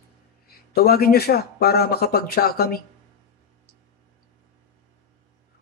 Tawagin niyo siya para makapag kami.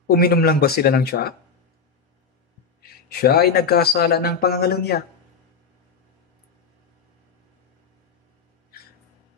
Uminom lang ba sila ng tsa? Siya ay nagkasala ng pangangalan niya.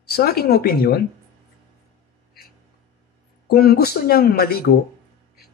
Sa aking opinion, kung gusto niyang maligo,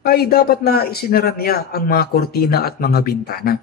ay dapat na isinaran niya ang mga kortina at mga bintana.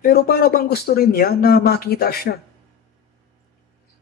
Pero para bang gusto rin niya na makita siya?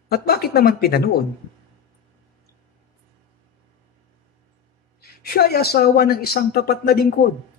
At bakit naman pinanood? Siya ay asawa ng isang tapat na lingkod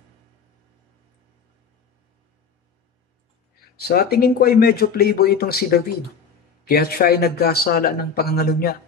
Sa tingin ko ay medyo playboy itong si David, kaya siya ay nagkasala ng pangangalo niya.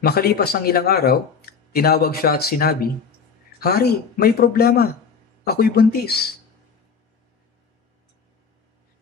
Makalipas ang ilang araw, tinawag siya at sinabi, Hari, may problema. Ako'y buntis.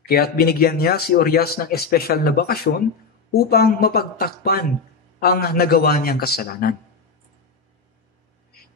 Kaya't binigyan niya si Orias ng espesyal na bakasyon upang mapagtakpan ang nagawa niyang kasalanan.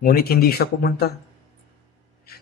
Ngunit hindi siya pumunta.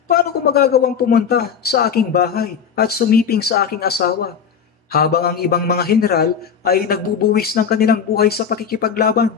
Paano ko magagawang pumunta sa aking bahay at sumiping sa aking asawa habang ang ibang mga general ay nagbubuwis ng kanilang buhay sa pakikipaglaban?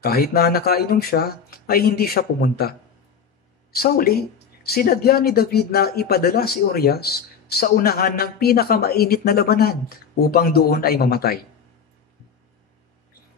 Kahit na nakainom siya, ay hindi siya pumunta. Sa uli, sinadya ni David na ipadala si Urias sa unahan ng pinakamainit na labanan upang doon ay mamatay.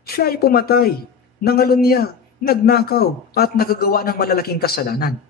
Siya ay pumatay, nangalon niya, nagnakaw at nakagawa ng malalaking kasalanan.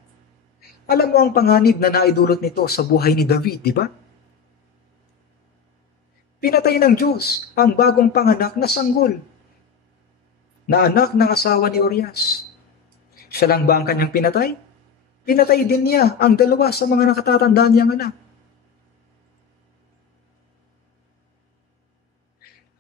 Alam mo ang panganib na naidulot nito sa buhay ni David, di ba? Pinatay ng Diyos ang bagong panganak na sanggol na anak ng asawa ni Urias. Siya lang ba ang kanyang pinatay? Pinatay din niya ang dalawa sa mga nakatatandaan niyang anak.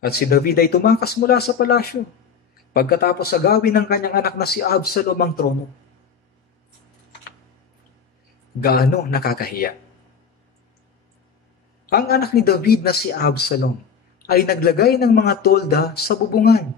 At si David ay tumakas mula sa palasyo pagkatapos agawin ng kanyang anak na si Absalom ang trono. Gaano nakakahiya. Ang anak ni David na si Absalom ay naglagay ng mga tolda sa bubungan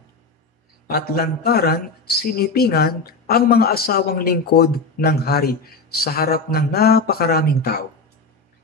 at lantaran sinipingan ang mga asawang lingkod ng hari sa harap ng napakaraming tao.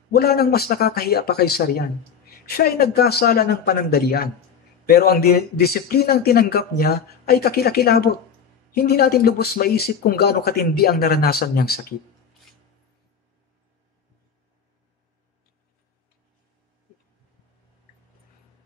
Wala nang mas nakakahiya pa kay Saryan. Siya ay nagkasala ng panandalian pero ang di- disiplinang tinanggap niya ay kakilakilabot. Hindi natin lubos maisip kung gaano katindi ang naranasan niyang sakit.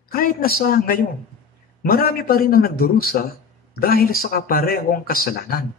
Kahit na sa ngayon, marami pa rin ang nagdurusa dahil sa kaparehong kasalanan.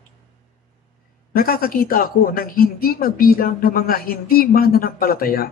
Nakakakita ako ng hindi mabilang na mga hindi mananampalataya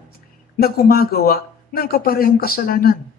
na gumagawa ng kaparehong kasalanan.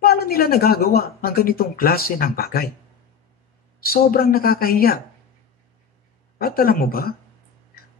Paano nila nagagawa ang ganitong klase ng bagay? Sobrang nakakahiya. At alam mo ba,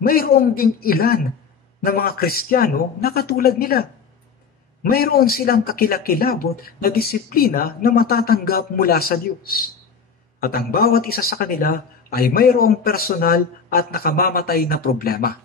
mayroong ding ilan na mga Kristiyano na katulad nila. Mayroon silang kakilakilabot na disiplina na matatanggap mula sa Diyos. At ang bawat isa sa kanila ay mayroong personal at nakamamatay na problema.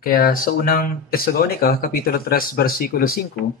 Kaya sa unang Tesalonika, Kapitulo 3, versikulo 5,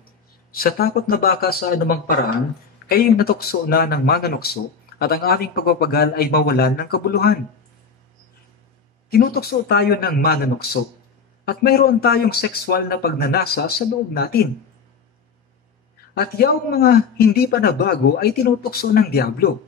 sa takot na baka sa anumang paraan, kayo'y natukso na ng mananukso at ang aming pagpapagal ay mawalan ng kabuluhan. Tinutukso tayo ng mananukso at mayroon tayong sexual na pagnanasa sa loob natin. At yung mga hindi pa nabago ay tinutukso ng Diablo.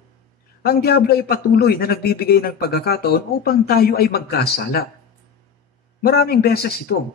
Ang Diablo ay patuloy na nagbibigay ng pagkakataon upang tayo ay magkasala Maraming beses ito.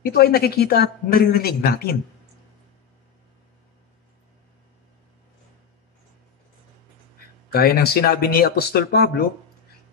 Ito ay nakikita at naririnig natin. Kaya ng sinabi ni Apostol Pablo,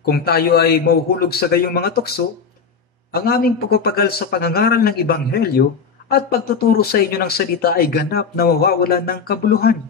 kung tayo ay mahuhulog sa gayong mga tukso, ang aming pagpapagal sa pangangaral ng Ebanghelyo at pagtuturo sa inyo ng salita ay ganap na mawawalan ng kabuluhan.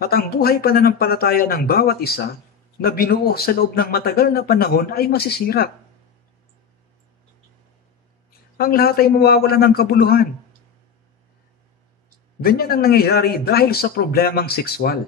At ang buhay pananampalataya ng bawat isa na binuo sa loob ng matagal na panahon ay masisira ang lahat ay mawawala ng kabuluhan. Ganyan ang nangyayari dahil sa problemang sexual.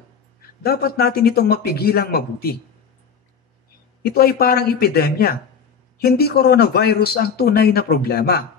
Dapat natin itong mapigilang mabuti. Ito ay parang epidemya. Hindi coronavirus ang tunay na problema.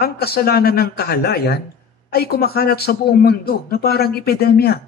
Ang kasalanan ng kahalayan ay kumakalat sa buong mundo na parang epidemya.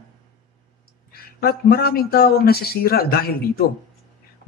At maraming tao ang nasisira dahil dito.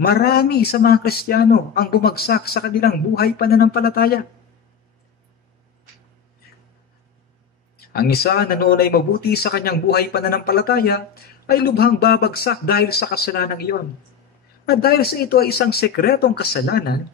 Marami sa mga Kristiyano ang bumagsak sa kanilang buhay pananampalataya. Ang isa na noon ay mabuti sa kanyang buhay pananampalataya ay lubhang babagsak dahil sa kasalanan iyon. At dahil sa ito ay isang sekretong kasalanan,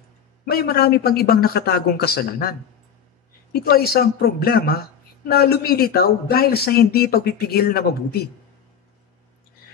may marami pang ibang nakatagong kasalanan. Ito ay isang problema na lumilitaw dahil sa hindi pagpipigil na mabuti.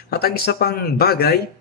At ang isa pang bagay,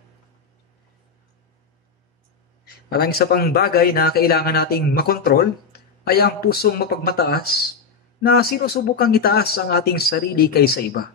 at ang isa pang bagay na kailangan nating makontrol ay ang pusong mapagmataas na sinusubukang itaas ang ating sarili kaysa iba.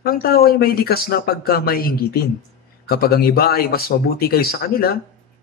Ang tao ay may likas na pagka maiinggitin. Kapag ang iba ay mas mabuti kaysa kanila,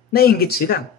nainggit sila.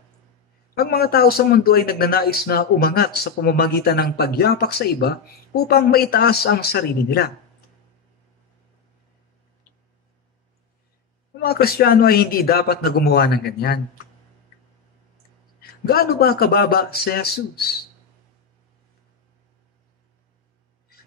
Ang mga tao sa mundo ay nagnanais na umangat sa pamamagitan ng pagyapak sa iba upang maitaas ang sarili nila. Ang mga Kristiyano ay hindi dapat na gumawa ng ganyan. Gaano ba kababa si Jesus?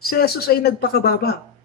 Si Jesus ay nagpakababa.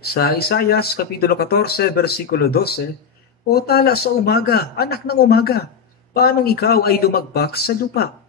Sa Isayas Kapitulo 14, versikulo 12, O tala sa umaga, anak ng umaga, paanong ikaw ay lumagpak sa lupa?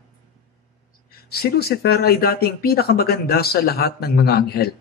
Si Lucifer ay dating pinakamaganda sa lahat ng mga anghel.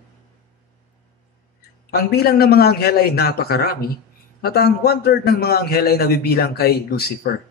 Ang bilang ng mga anghel ay napakarami at ang one-third ng mga anghel ay nabibilang kay Lucifer.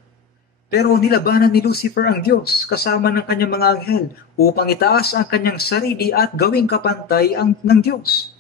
Pero nilabanan ni Lucifer ang Diyos kasama ng kanyang mga anghel upang itaas ang kanyang sarili at gawing kapantay ang, ng Diyos.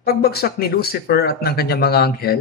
Pagbagsak ni Lucifer at ng kanyang mga anghel,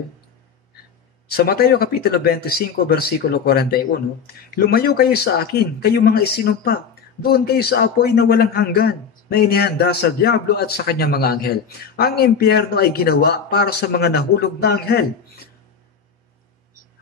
sa Mateo Kapitulo 25, versikulo 41, Lumayo kayo sa akin, kayo mga isinumpa, doon kayo sa apoy na walang hanggan, na inihanda sa Diablo at sa kanyang mga anghel. Ang impyerno ay ginawa para sa mga nahulog na anghel.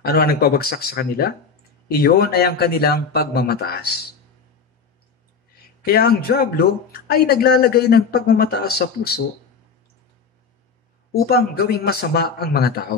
Ano ang nagpabagsak sa kanila? Iyon ay ang kanilang pagmamataas. Kaya ang Diablo ay naglalagay ng pagmamataas sa puso upang gawing masama ang mga tao.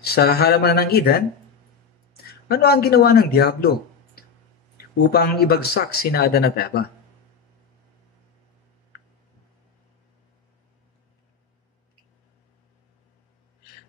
Sa halaman ng Eden, ano ang ginawa ng Diablo upang ibagsak si Adan at Eva?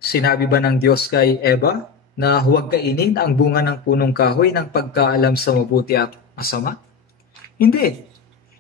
Sinabi ba ng Diyos kay Eva na huwag kainin ang bunga ng punong kahoy ng pagkaalam sa mabuti at masama? Hindi.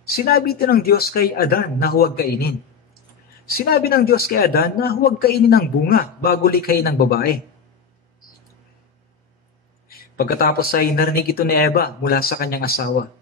Sinabi ito ng Diyos kay Adan na huwag kainin. Sinabi ng Diyos kay Adan na huwag kainin ng bunga bago likhain ng babae. Pagkatapos ay narinig ito ni Eva mula sa kanyang asawa.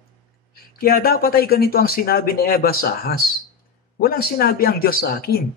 Kaya dapat ay ganito ang sinabi ni Eva sa ahas. Walang sinabi ang Diyos sa akin.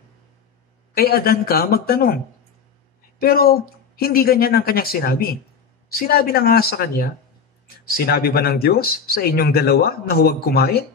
Kay Adan ka magtanong. Pero hindi ganyan ang kanyang sinabi. Sinabi na nga sa kanya, Sinabi ba ng Diyos sa inyong dalawa na huwag kumain?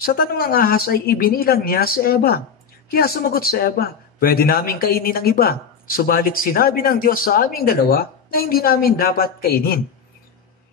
Sa tanong ng ahas ay ibinilang niya si Eva. Kaya sumagot si Eva, pwede namin kainin ang iba, subalit sinabi ng Diyos sa aming dalawa na hindi namin dapat kainin.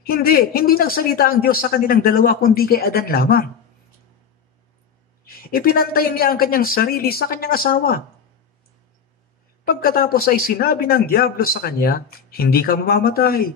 Hindi, hindi nagsalita ang Diyos sa kanilang dalawa kundi kay Adan lamang. Ipinantay niya ang kanyang sarili sa kanyang asawa. Pagkatapos ay sinabi ng Diablo sa kanya, hindi ka mamamatay.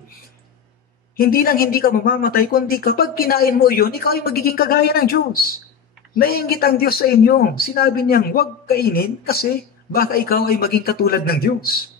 Hindi lang hindi ka mamamatay, kundi kapag kinain mo iyon, ikaw ay magiging kagaya ng Diyos. Naiingit ang Diyos sa inyo. Sinabi niyang huwag kainin kasi baka ikaw ay maging katulad ng Diyos.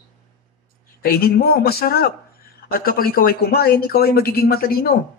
Kainin mo, masarap. At kapag ikaw ay kumain, ikaw ay magiging matalino.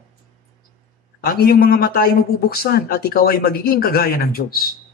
Ang iyong mga mata ay mabubuksan at ikaw ay magiging kagaya ng Diyos.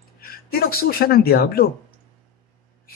Tinukso siya ng Diablo.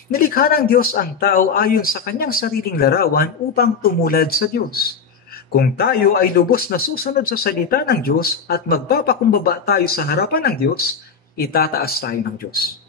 Nilikha ng Diyos ang tao ayon sa kanyang sariling larawan upang tumulad sa Diyos. Kung tayo ay lubos na susunod sa salita ng Diyos at magpapakumbaba tayo sa harapan ng Diyos, itataas tayo ng Diyos.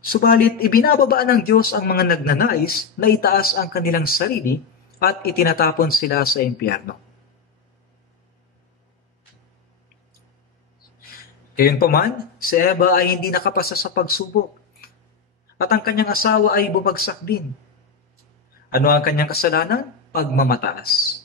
Subalit, ibinababa ng Diyos ang mga nagnanais na itaas ang kanilang sarili at itinatapon sila sa impyerno. Gayunpaman, si Eva ay hindi nakapasa sa pagsubok at ang kanyang asawa ay bumagsak din. Ano ang kanyang kasalanan? pagmamataas.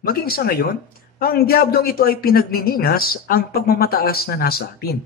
Maging sa ngayon, ang diablong ito ay pinagniningas ang pagmamataas na nasa atin.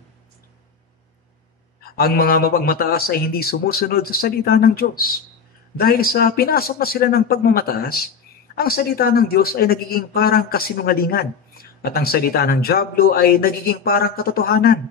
Ang mga mapagmataas ay hindi sumusunod sa salita ng Diyos. Dahil sa pinasok na sila ng pagmamataas, ang salita ng Diyos ay nagiging parang kasinungalingan at ang salita ng Diablo ay nagiging parang katotohanan.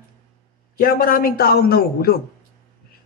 Kaya maraming taong nahuhulog.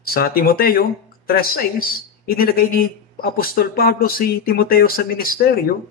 Sa Timoteo 3.6, inilagay ni Apostol Pablo si Timoteo sa ministeryo,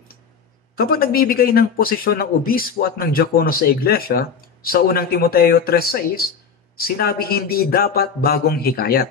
kapag nagbibigay ng posisyon ng obispo at ng diakono sa iglesia, sa unang Timoteo 3.6, sinabi hindi dapat bagong hikayat.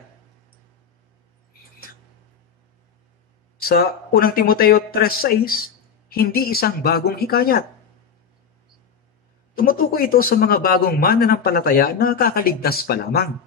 Sa unang Timoteo 3.6, hindi isang bagong hikayat. Tumutukoy ito sa mga bagong mananampalataya na kakaligtas pa lamang.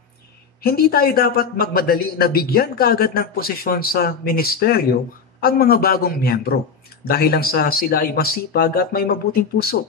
Hindi tayo dapat magmadali na bigyan kaagad ng posisyon sa ministeryo ang mga bagong miyembro dahil lang sa sila ay masipag at may mabuting puso.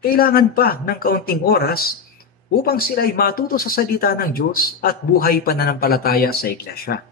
Kailangan pa ng kaunting oras upang sila ay matuto sa salita ng Diyos at buhay pananampalataya sa iglesia.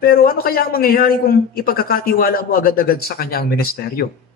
Pero ano kaya ang mangyayari kung ipagkakatiwala mo agad-agad sa kanya ang ministeryo?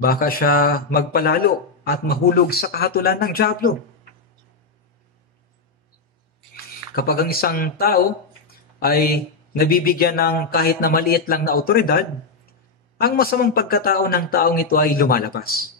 Baka siya magpalalo at mahulog sa kahatulan ng Diablo kapag ang isang tao ay nabibigyan ng kahit na maliit lang na autoridad, ang masamang pagkatao ng taong ito ay lumalabas.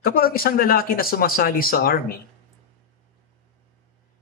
Kapag ang isang lalaki na sumasali sa army,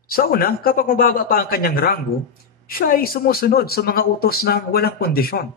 sa una, kapag mababa pa ang kanyang ranggo, siya ay sumusunod sa mga utos ng walang kondisyon.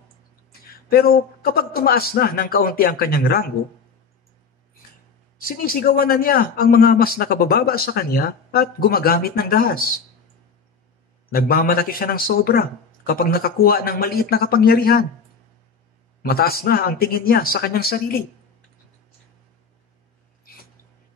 Pero kapag tumaas na ng kaunti ang kanyang ranggo, Sinisigawan na niya ang mga mas nakabababa sa kanya at gumagamit ng dahas. Nagmamalaki siya ng sobra kapag nakakuha ng maliit na kapangyarihan. Mataas na ang tingin niya sa kanyang sarili.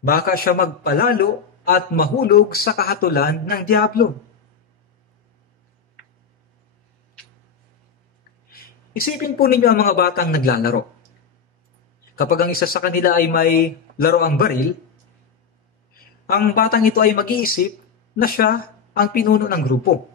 Baka siya magpalalo at mahulog sa kahatulan ng Diablo. Isipin po ninyo ang mga batang naglalaro. Kapag ang isa sa kanila ay may laro ang baril, ang batang ito ay mag-iisip na siya ang pinuno ng grupo.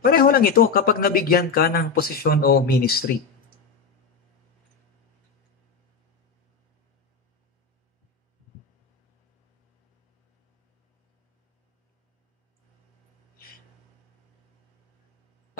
Pareho lang ito kapag nabigyan ka ng posisyon o ministry.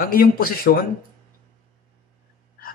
Ang iyong posisyon,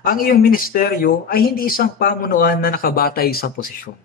ang iyong ministeryo ay hindi isang pamunuan na nakabatay sa posisyon.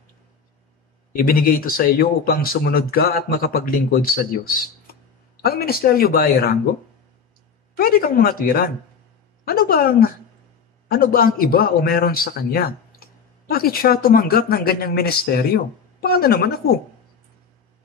Ibinigay ito sa iyo upang sumunod ka at makapaglingkod sa Diyos. Ang ministeryo ba ay ranggo? Pwede kang mga tuwiran. Ano ba ang, ano ba ang iba o meron sa kanya? Bakit siya tumanggap ng ganyang ministeryo? Paano naman ako?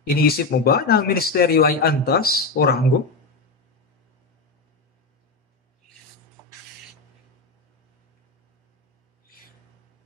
Iniisip mo ba na ang ministeryo ay antas o ranggo?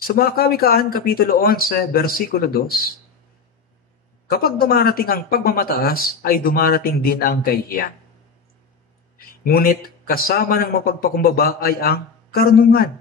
Sa mga kawikaan, Kapitulo 11, versikulo 2, Kapag dumarating ang pagmamataas, ay dumarating din ang kahihiyan. Ngunit kasama ng mapagpakumbaba ay ang karunungan.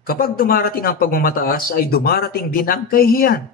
Kapag dumarating ang pagmamataas, ay dumarating din ang kahihiyan.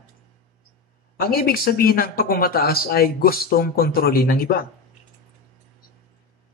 Ang ibig sabihin ng pagmamataas ay gustong kontrolin ng iba.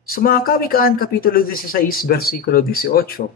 Sa mga kawikaan, Kapitulo 16, versikulo 18,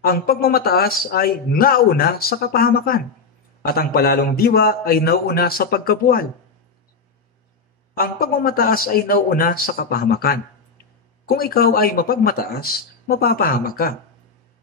ang pagmamataas ay nauna sa kapahamakan at ang palalong diwa ay nauna sa pagkabuwal. Ang pagmamataas ay nauna sa kapahamakan. Kung ikaw ay mapagmataas, mapapahamak ka.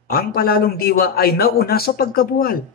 Ang palalong diwa ay nauna sa pagkabuwal.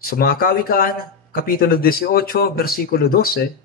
Sa mga kawikaan, Kapitulo 18, versikulo 12,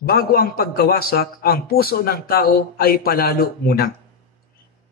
Bago ang pagkawasak, ang puso ng tao ay palalo muna.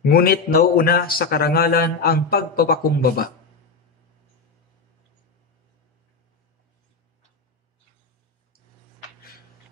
Ngunit nauuna sa karangalan ang pagpapakumbaba.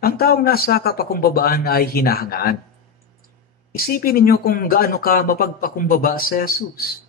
Ang taong nasa kapakumbabaan ay hinahangaan. Isipin ninyo kung gaano ka mapagpakumbaba sa Jesus.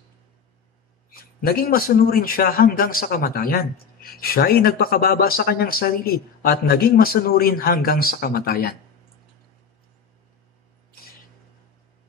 Naging masunurin siya hanggang sa kamatayan siya ay nagpakababa sa kanyang sarili at naging masunurin hanggang sa kamatayan.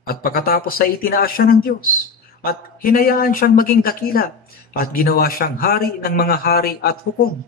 At pagkatapos ay itinaas siya ng Diyos at hinayaan siyang maging dakila at ginawa siyang hari ng mga hari at hukom.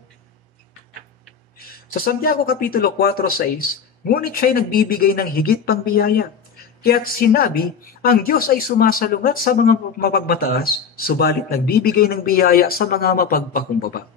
Sa Santiago Kapitulo 4.6, ngunit siya ay nagbibigay ng higit pang biyaya. Kaya't sinabi, ang Diyos ay sumasalungat sa mga mapagmataas, subalit nagbibigay ng biyaya sa mga mapagpakumbaba.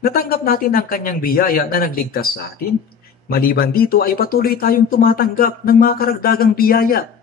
Natanggap natin ang kanyang biyaya na nagligtas sa atin. Maliban dito ay patuloy tayong tumatanggap ng mga karagdagang biyaya.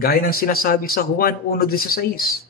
Gaya ng sinasabi sa Juan 1.16.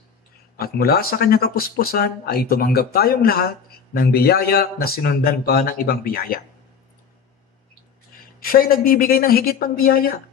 At mula sa kanyang kapuspusan ay tumanggap tayong lahat ng biyaya na sinundan pa ng ibang biyaya. Siya ay nagbibigay ng higit pang biyaya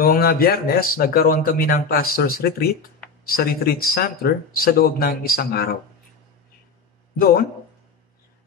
Noong uh, biyernes, nagkaroon kami ng pastor's retreat sa retreat center sa loob ng isang araw. Doon,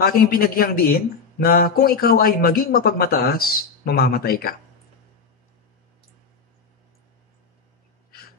aking pinagyang diin na kung ikaw ay maging mapagmataas, mamamatay ka.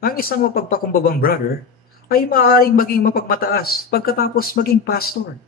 Ang isang mapagpakumbabang brother ay maaaring maging mapagmataas pagkatapos maging pastor.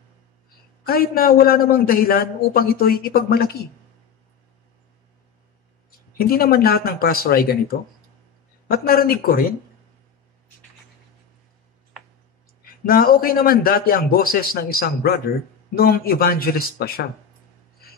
Kahit na wala namang dahilan upang ito'y ipagmalaki. Hindi naman lahat ng pastor ay ganito. At narinig ko rin na okay naman dati ang boses ng isang brother noong evangelist pa siya.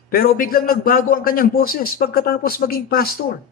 Pero biglang nagbago ang kanyang boses pagkatapos maging pastor.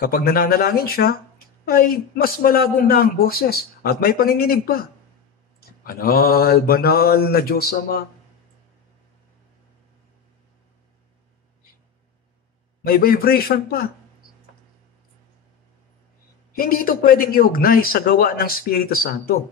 Kapag nananalangin siya, ay mas malabong na ang boses at may panginginig pa. Anal, banal na Diyos Ama, May vibration pa. Hindi ito pwedeng iugnay sa gawa ng Espiritu Santo.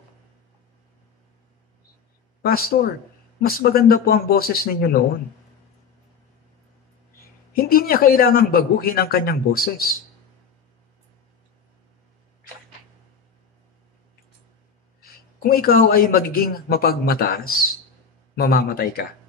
Pastor, mas maganda po ang boses ninyo noon. Hindi niya kailangang baguhin ang kanyang boses. Kung ikaw ay magiging mapagmataas, mamamatay ka.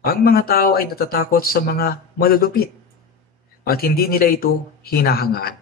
Ang mga tao ay natatakot sa mga malulupit at hindi nila ito hinahangaan.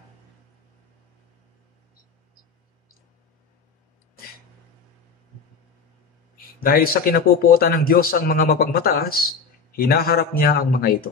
Dahil sa kinapupuotan ng Diyos ang mga mapagmataas, hinaharap niya ang mga ito.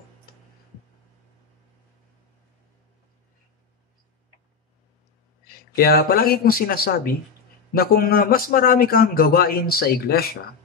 Kaya palagi kong sinasabi na kung mas marami kang gawain sa iglesia,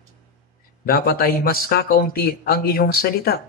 dapat ay mas kakaunti ang iyong salita.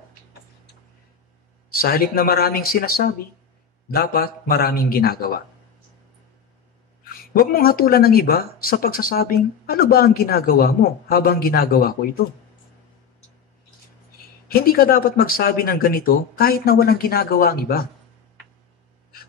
Sa halip na maraming sinasabi, dapat maraming ginagawa. Huwag mong hatulan ng iba sa pagsasabing, ano ba ang ginagawa mo habang ginagawa ko ito? Hindi ka dapat magsabi ng ganito kahit na walang ginagawa ang iba.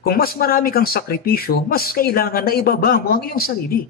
Kung mas marami kang sakripisyo, mas kailangan na ibaba mo ang iyong sarili.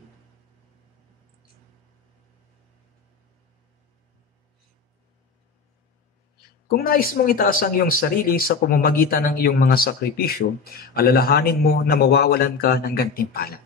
Kung nais mong itaas ang iyong sarili sa pamamagitan ng iyong mga sakripisyo, alalahanin mo na mawawalan ka ng gantimpala.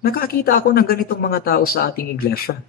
Nakakita ako ng ganitong mga tao sa ating iglesia.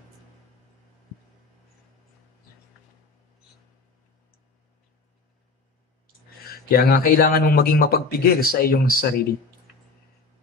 Kaya nga kailangan mong maging mapagpigil sa iyong sarili.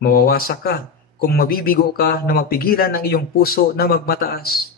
Mawawasak ka kung mabibigo ka na mapigilan ang iyong puso na magmataas.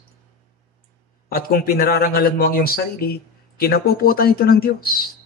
At kung pinararangalan mo ang iyong sarili, Kinapuputan ito ng Diyos.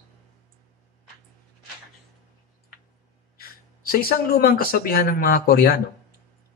Sa isang lumang kasabihan ng mga Koreano,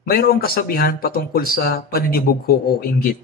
mayroong kasabihan patungkol sa paninibugho o inggit.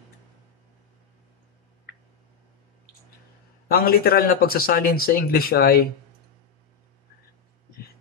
Ang literal na pagsasalin sa English ay,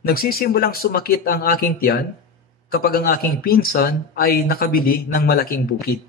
Nagsisimulang sumakit ang aking tiyan kapag ang aking pinsan ay nakabili ng malaking bukid.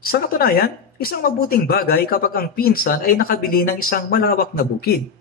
Sa katunayan, isang mabuting bagay kapag ang pinsan ay nakabili ng isang malawak na bukid.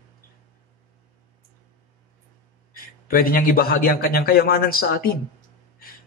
Pwede niyang ibahagi ang kanyang kayamanan sa atin.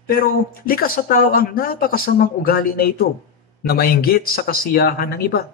Pero likas sa tao ang napakasamang ugali na ito na mainggit sa kasiyahan ng iba.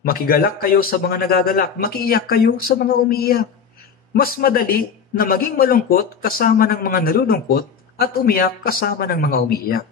Makigalak kayo sa mga nagagalak, makiiyak kayo sa mga umiiyak. Mas madali na maging malungkot kasama ng mga nalulungkot at umiyak kasama ng mga umiiyak.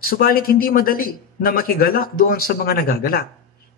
Subalit hindi madali na makigalak doon sa mga nagagalak.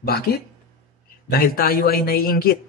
Bakit? Dahil tayo ay naiinggit.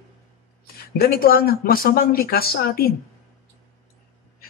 Ganito ang masamang likas sa atin.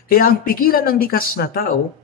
Kaya ang pigilan ng likas na tao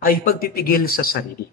ay pagpipigil sa sarili.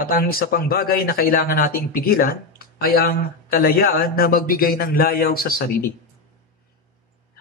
At ang isa pang bagay na kailangan nating pigilan ay ang kalayaan na magbigay ng layaw sa sarili.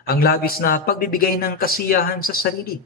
Ang labis na pagbibigay ng kasiyahan sa sarili.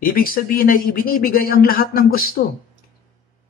Ibig sabihin ay ibinibigay ang lahat ng gusto.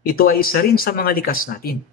Ito ay isa rin sa mga likas natin.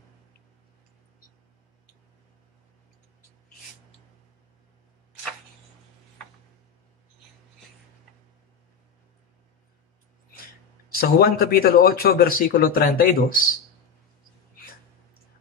Sa Juan Kapitulo 8, versikulo 32,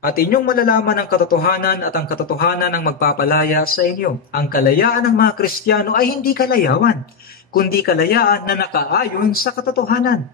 at inyong malalaman ang katotohanan at ang katotohanan ang magpapalaya sa inyo. Ang kalayaan ng mga Kristiyano ay hindi kalayawan, kundi kalayaan na nakaayon sa katotohanan.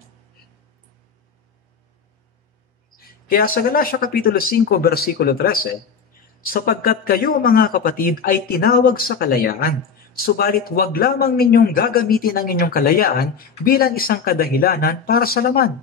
Kaya sa Galatia Kapitulo 5, versikulo 13, sapagkat kayo mga kapatid ay tinawag sa kalayaan, subalit huwag lamang ninyong gagamitin ang inyong kalayaan bilang isang kadahilanan para sa laman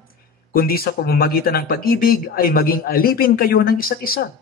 kundi sa pamamagitan ng pag-ibig ay maging alipin kayo ng isa't isa.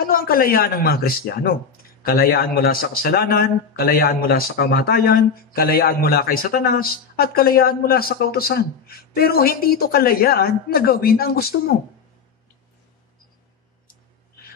Ano ang kalayaan ng mga Kristiyano? Kalayaan mula sa kasalanan, kalayaan mula sa kamatayan, kalayaan mula kay Satanas, at kalayaan mula sa kautosan. Pero hindi ito kalayaan na gawin ang gusto mo.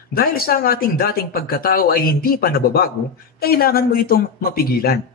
Dahil sa ang ating dating pagkatao ay hindi pa nababago, kailangan mo itong mapigilan.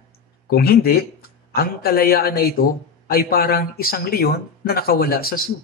Kung hindi, ang kalayaan na ito ay parang isang leon na nakawala sa zoo.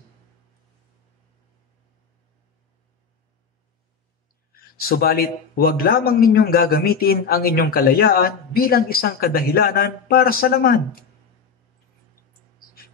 Subalit, huwag lamang ninyong gagamitin ang inyong kalayaan bilang isang kadahilanan para sa laman.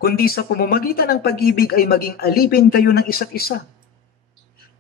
kundi sa pumamagitan ng pag-ibig ay maging alipin kayo ng isa't isa.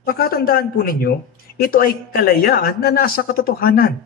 Pakatandaan po ninyo, ito ay kalayaan na nasa katotohanan.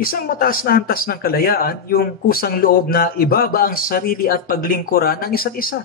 Isang mataas na antas ng kalayaan, yung kusang loob na ibaba ang sarili at paglingkuran ng isa't isa.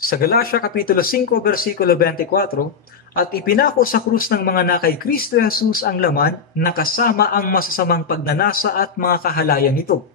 Sa Galatia Kapitulo 5, versikulo 24, at ipinako sa krus ng mga na kay Kristo Jesus ang laman na kasama ang masasamang pagnanasa at mga kahalayan nito.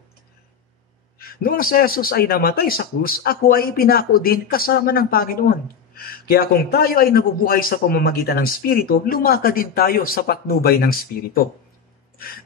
Noong si Jesus ay namatay sa krus, ako ay ipinako din kasama ng Panginoon kaya kung tayo ay nabubuhay sa pamamagitan ng Espiritu, lumakad din tayo sa patnubay ng Espiritu.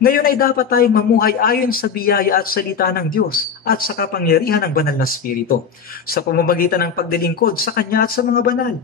Ngayon ay dapat tayong mamuhay ayon sa biyaya at salita ng Diyos at sa kapangyarihan ng banal na Espiritu sa pamamagitan ng pagdilingkod sa Kanya at sa mga banal.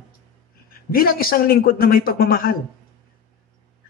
Bilang isang lingkod na may pagmamahal.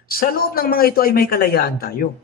Sa loob ng mga ito ay may kalayaan tayo.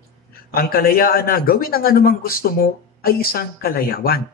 Ang kalayaan na gawin ang anumang gusto mo ay isang kalayawan.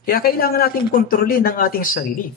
Kaya kailangan nating kontrolin ang ating sarili.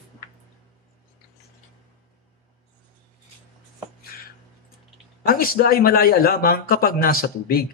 Ang isda ay malaya lamang kapag nasa tubig.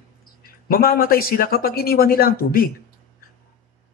Mamamatay sila kapag iniwan nila ang tubig.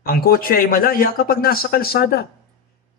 Ang kotse ay malaya kapag nasa kalsada.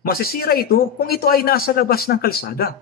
Masisira ito kung ito ay nasa labas ng kalsada.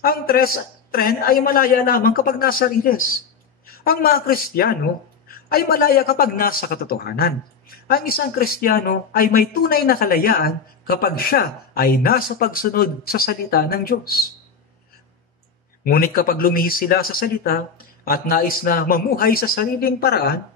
Ang tres, tren ay malaya lamang kapag nasa riles. Ang mga Kristiyano ay malaya kapag nasa katotohanan ang isang Kristiyano ay may tunay na kalayaan kapag siya ay nasa pagsunod sa salita ng Diyos. Ngunit kapag lumihis sila sa salita at nais na mamuhay sa sariling paraan,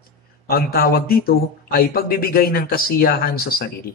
ang tawag dito ay pagbibigay ng kasiyahan sa sarili.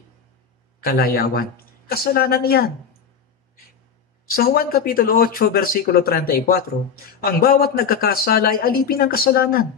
Kalayawan. Kasalanan yan. Sa Juan Kapitulo 8, versikulo 34, ang bawat nagkakasala ay alipin ng kasalanan.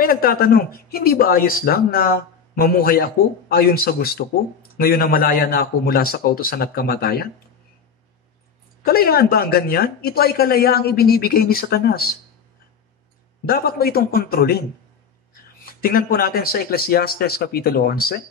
May nagtatanong, hindi ba ayos lang na mamuhay ako ayon sa gusto ko, ngayon na malaya na ako mula sa kautosan at kamatayan? Kalayaan ba ang ganyan? Ito ay kalayaang ibinibigay ni Satanas. Dapat mo itong kontrolin. Tingnan po natin sa Ecclesiastes Kapitulo 11.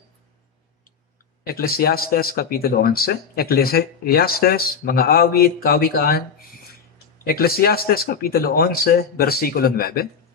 Ecclesiastes Kapitulo 11. Ecclesiastes, mga awit, kawikaan. Ecclesiastes Kapitulo 11, versikulo 9.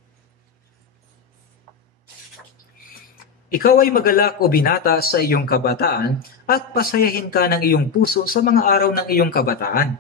Ikaw ay magalak o binata sa iyong kabataan at pasayahin ka ng iyong puso sa mga araw ng iyong kabataan.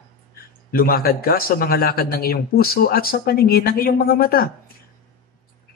Lumakad ka sa mga lakad ng iyong puso at sa paningin ng iyong mga mata.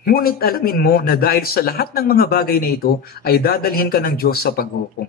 Ngunit alamin mo na dahil sa lahat ng mga bagay na ito ay dadalhin ka ng Diyos sa paghukom.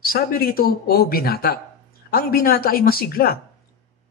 Sabi rito, o binata, ang binata ay masigla.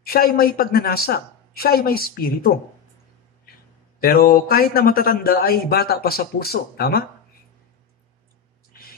Siya ay may pagnanasa. Siya ay may spirito. Pero kahit na matatanda ay bata pa sa puso. Tama?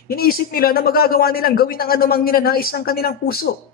Iniisip nila na magagawa nilang gawin ang anumang ninanais ng kanilang puso.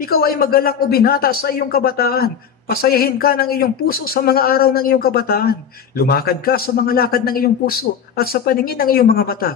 Ikaw ay magalak o binata sa iyong kabataan. Pasayahin ka ng iyong puso sa mga araw ng iyong kabataan. Lumakad ka sa mga lakad ng iyong puso at sa paningin ng iyong mga mata.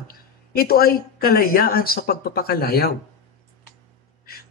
Ito ay kalayaan sa pagpapakalayaw.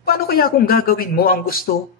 Paano kaya kung gagawin mo ang gusto,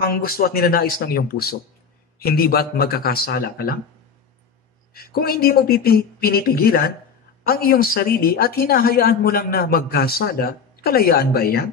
ang gusto at ninanais ng iyong puso? Hindi ba't magkakasala ka lang? Kung hindi mo pinipigilan ang iyong sarili at hinahayaan mo lang na magkasala, kalayaan ba yan?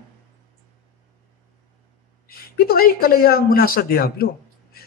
Ito ay kalayaan mula sa Diablo.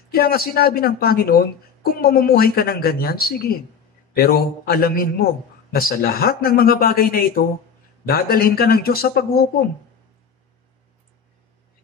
Kaya nga sinabi ng Panginoon, kung mamumuhay ka ng ganyan, sige. Pero alamin mo na sa lahat ng mga bagay na ito, dadalhin ka ng Diyos sa paghukom.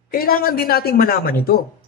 Kailangan din nating malaman ito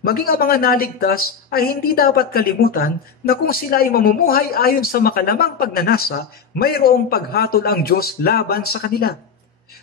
Maging ang mga naligtas ay hindi dapat kalimutan na kung sila ay mamumuhay ayon sa makalamang pagnanasa, mayroong paghatol ang Diyos laban sa kanila.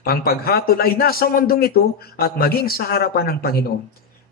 Ang paghatol ay nasa mundong ito at maging sa harapan ng Panginoon.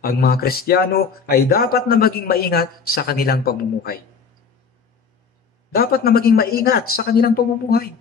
Ang mga Kristiyano ay dapat na maging maingat sa kanilang pamumuhay. Dapat na maging maingat sa kanilang pamumuhay.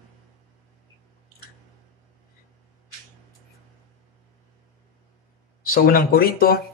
Sa unang Korinto,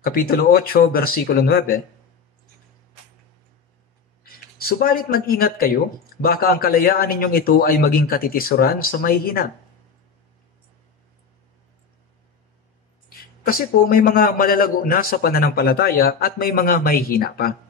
Kapitulo 8, versikulo 9. Subalit mag-ingat kayo, baka ang kalayaan ninyong ito ay maging katitisuran sa mahihina. Kasi po may mga malalago na sa pananampalataya at may mga mahihina pa.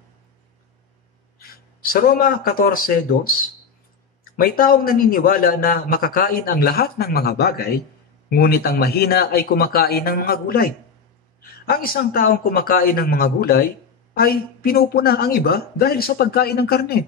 Sa Roma 14.2, may taong naniniwala na makakain ang lahat ng mga bagay, Ngunit ang mahina ay kumakain ng mga gulay. Ang isang taong kumakain ng mga gulay ay pinupuna ang iba dahil sa pagkain ng karne.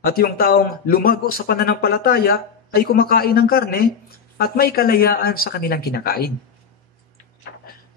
At yung taong lumago sa pananampalataya ay kumakain ng karne at may kalayaan sa kanilang kinakain.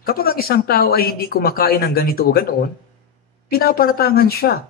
Kapag ang isang tao ay hindi kumakain ng ganito o ganoon, pinaparatangan siya.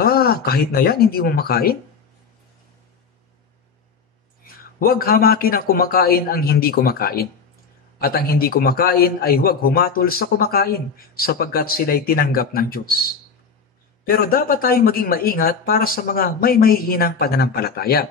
Ah, kahit na yan, hindi mo makain? Huwag hamakin ang kumakain ang hindi kumakain. At ang hindi kumakain ay huwag humatol sa kumakain sapagkat sila'y tinanggap ng Diyos. Pero dapat tayong maging maingat para sa mga may mahihinang pananampalataya.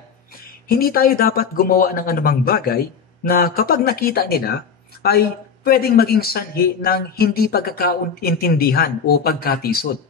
Hindi tayo dapat gumawa ng anumang bagay na kapag nakita nila ay pwedeng maging sanhi ng hindi pagkakaintindihan o pagkatisod.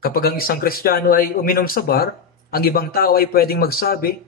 Kapag ang isang Kristiyano ay uminom sa bar, ang ibang tao ay pwedeng magsabi,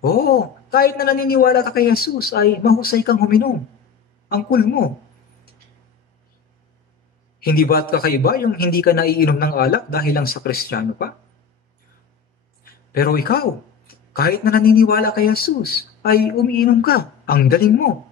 Oh, kahit na naniniwala ka kay Jesus ay mahusay kang uminom. Ang cool mo. Hindi ba at kakaiba yung hindi ka naiinom ng alak dahil lang sa Kristiyano pa? Pero ikaw, kahit na naniniwala kay Jesus, ay umiinom ka. Ang galing mo.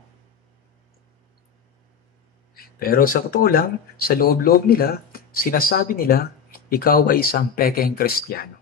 Pero sa totoo lang, sa loob-loob nila, sinasabi nila ikaw ay isang pekeng kristyano.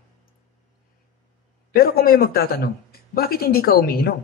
Pero kung may magtatanong, bakit hindi ka umiinom?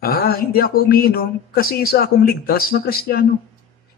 Ah, hindi ako umiinom kasi isa akong ligtas na kristyano.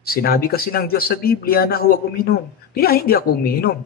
Sinabi kasi ng Diyos sa Biblia na huwag uminom, kaya hindi ako umiinom.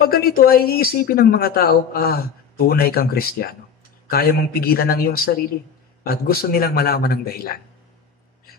Pag ganito ay iisipin ng mga tao, ah, tunay kang kristyano. Kaya mong pigilan ang iyong sarili at gusto nilang malaman ng dahilan.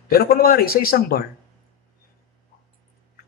Pero kunwari, sa isang bar,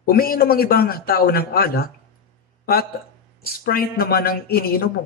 umiinom ang ibang tao ng alak at Sprite naman ang iniinom mo.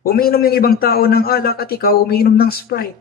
Umiinom yung ibang tao ng alak at ikaw umiinom ng Sprite.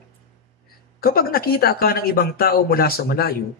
Kapag nakita ka ng ibang tao mula sa malayo,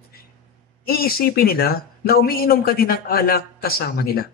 iisipin nila na umiinom ka din ng alak kasama nila.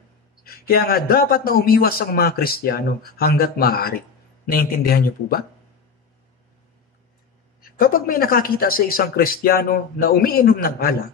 Kaya nga dapat na umiwas ang mga Kristiyano hanggat maaari. Naintindihan niyo po ba? Kapag may nakakita sa isang Kristiyano na umiinom ng alak,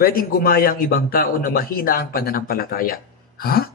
pwedeng gumaya ang ibang tao na mahina ang pananampalataya. Ha?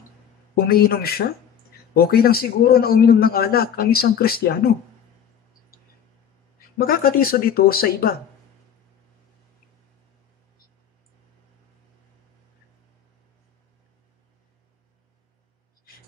Umiinom siya? Okay lang siguro na uminom ng alak ang isang kristyano. Makakatiso dito sa iba.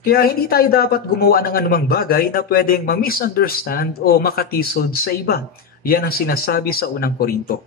Kaya hindi tayo dapat gumawa ng anumang bagay na pwedeng ma-misunderstand o makatisod sa iba. Yan ang sinasabi sa unang Korinto.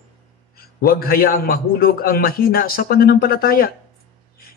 Huwag hayaang mahulog ang mahina sa pananampalataya.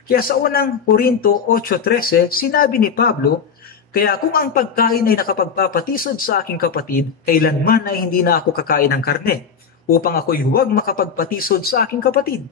Kaya sa unang Korinto 8.13, sinabi ni Pablo, Kaya kung ang pagkain ay nakapagpapatisod sa aking kapatid, kailanman ay hindi na ako kakain ng karne, upang ako'y huwag makapagpatisod sa aking kapatid.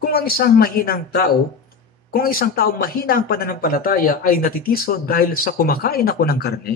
Kung ang isang mahinang tao, kung ang isang taong mahina ang pananampalataya ay natitisod dahil sa kumakain ako ng karne,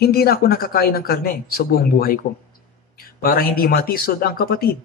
hindi na ako nakakain ng karne sa buong buhay ko para hindi matisod ang kapatid.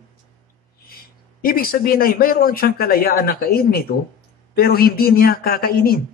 Ibig sabihin ay mayroon siyang kalayaan na kainin ito pero hindi niya kakainin.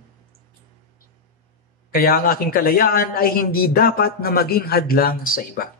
Kaya ang aking kalayaan ay hindi dapat na maging hadlang sa iba.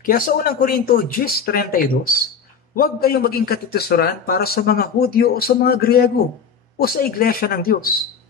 Kaya sa unang Korinto 10.32, huwag kayong maging katitusuran para sa mga Hudyo o sa mga Griego o sa Iglesia ng Diyos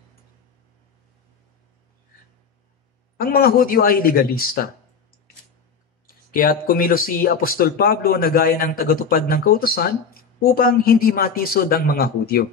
Ang mga Hudyo ay legalista. Kaya't kumilos si Apostol Pablo na gaya ng tagatupad ng kautosan upang hindi matisod ang mga Hudyo.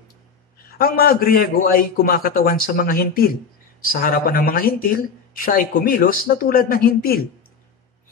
Ang mga Griego ay kumakatawan sa mga hintil. Sa harapan ng mga hintil, siya ay kumilos na tulad ng hintil.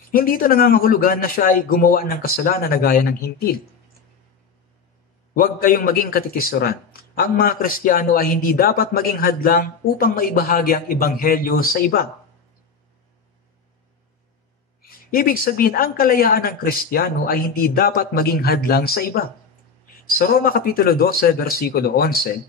Hindi ito nangangahulugan na siya ay gumawa ng kasalanan na gaya ng hintil. Huwag kayong maging katitisuran. Ang mga Kristiyano ay hindi dapat maging hadlang upang maibahagi ang Ebanghelyo sa iba. Ibig sabihin, ang kalayaan ng Kristiyano ay hindi dapat maging hadlang sa iba. Sa Roma Kapitulo 12, versikulo 11,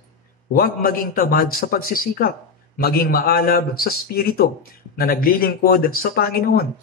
huwag maging tamad sa pagsisikap, maging maalab sa Espiritu na naglilingkod sa Panginoon.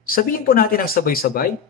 Sabihin po natin ang sabay-sabay,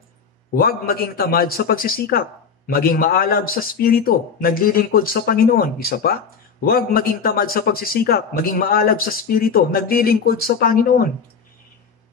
huwag maging tamad sa pagsisikap, maging maalab sa Espiritu, naglilingkod sa Panginoon. Isa pa, huwag maging tamad sa pagsisikap, maging maalab sa Espiritu, naglilingkod sa Panginoon.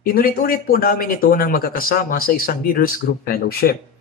Inulit-ulit po namin ito ng magkakasama sa isang leaders group fellowship.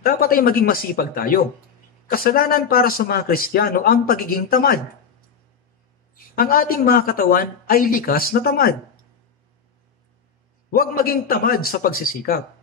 Dapat ay maging masipag tayo. Kasalanan para sa mga Kristiyano ang pagiging tamad. Ang ating mga katawan ay likas na tamad. Huwag maging tamad sa pagsisikap.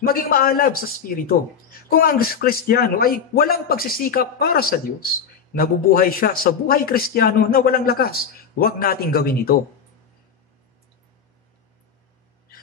Maging maalab sa spirito. Kung ang Kristiyano ay walang pagsisikap para sa Diyos, nabubuhay siya sa buhay Kristiyano na walang lakas. Huwag nating gawin ito.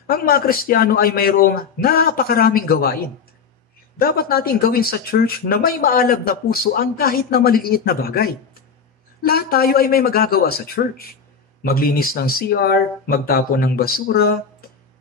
Ang mga Kristiyano ay mayroong napakaraming gawain dapat nating gawin sa church na may maalab na puso ang kahit na maliliit na bagay. Lahat tayo ay may magagawa sa church. Maglinis ng CR, magtapon ng basura,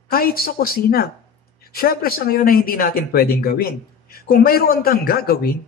kahit sa kusina. Siyempre sa ngayon ay hindi natin pwedeng gawin. Kung mayroon kang gagawin,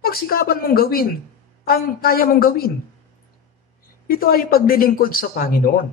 pagsikapan mong gawin ang kaya mong gawin. Ito ay paglilingkod sa Panginoon.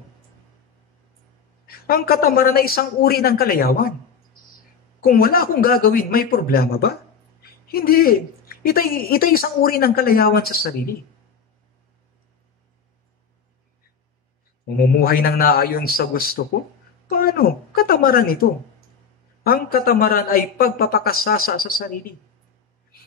Ang katamaran ay isang uri ng kalayawan kung wala akong gagawin, may problema ba? Hindi. Ito'y, ito'y isang uri ng kalayawan sa sarili. Umumuhay ng naayon sa gusto ko? Paano? Katamaran ito. Ang katamaran ay pagpapakasasa sa sarili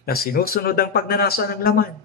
na sinusunod ang pagnanasa ng laman.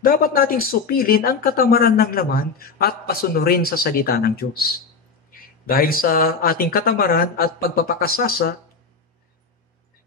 Dapat nating supilin ang katamaran ng laman at pasunurin sa salita ng Diyos. Dahil sa ating katamaran at pagpapakasasa,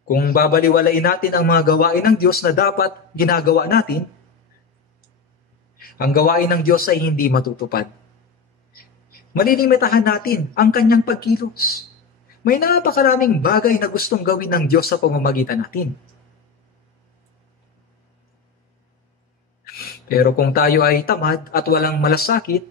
kung babaliwalain natin ang mga gawain ng Diyos na dapat ginagawa natin, ang gawain ng Diyos ay hindi matutupad. Malilimitahan natin ang kanyang pagkilos. May napakaraming bagay na gustong gawin ng Diyos sa pamamagitan natin. Pero kung tayo ay tamad at walang malasakit,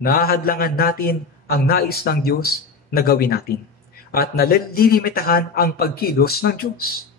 nahadlangan natin ang nais ng Diyos na gawin natin at nalilimitahan ang pagkilos ng Diyos.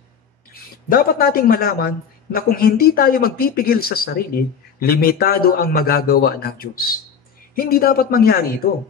Dapat nating malaman na kung hindi tayo magpipigil sa sarili, limitado ang magagawa ng Diyos. Hindi dapat mangyari ito.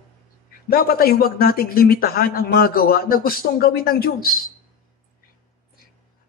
Dapat ay huwag nating limitahan ang mga gawa na gustong gawin ng Diyos.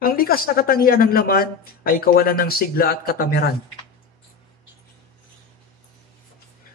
Ang likas na katangian ng laman ay kawalan ng sigla at katamiran.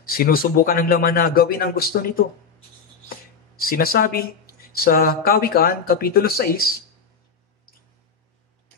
Sinusubukan ng laman na gawin ang gusto nito. Sinasabi, sa Kawikaan, Kapitulo 6,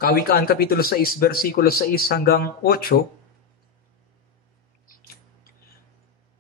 Kawikaan, Kapitulo 6, versikulo 6 hanggang 8,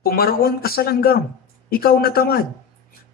Pumaroon ka sa langgam, ikaw na tamad.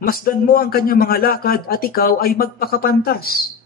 Masdan mo ang kanyang mga lakad at ikaw ay magpakapantas.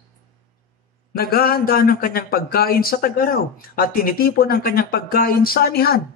Naghahanda ng kanyang pagkain sa tag-araw at tinitipon ang kanyang pagkain sa anihan.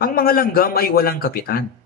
Ang mga langgam ay walang kapitan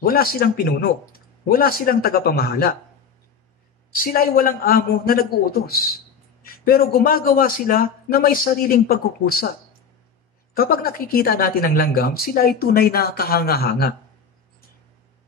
wala silang pinuno. Wala silang tagapamahala. Sila ay walang amo na nag-uutos. Pero gumagawa sila na may sariling pagkukusa. Kapag nakikita natin ang langgam, sila ay tunay na kahanga-hanga.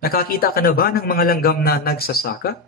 Nakakita ka na ba ng mga langgam na nagsasaka?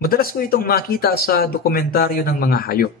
Madalas ko itong makita sa dokumentaryo ng mga hayop.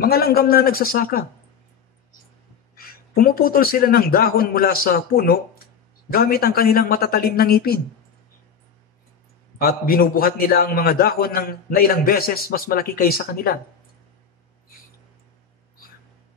Mga langgam na nagsasaka, Pumuputol sila ng dahon mula sa puno gamit ang kanilang matatalim na ngipin. At binubuhat nila ang mga dahon ng na ilang beses mas malaki kaysa kanila.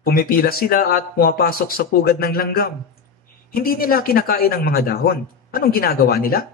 Pumipila sila at pumapasok sa pugad ng langgam. Hindi nila kinakain ang mga dahon. Anong ginagawa nila?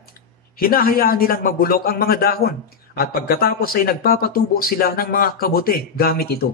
Hinahayaan nilang mabulok ang mga dahon at pagkatapos ay nagpapatubo sila ng mga kabute gamit ito.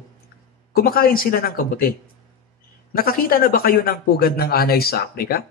Kumakain sila ng kabute. Nakakita na ba kayo ng pugad ng anay sa Afrika?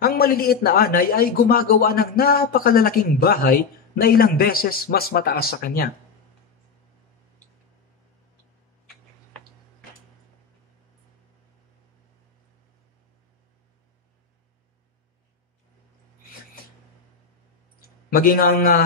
Ang maliliit na anay ay gumagawa ng napakalalaking bahay na ilang beses mas mataas sa kanya. Maging ang uh,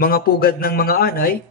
mga pugad ng mga anay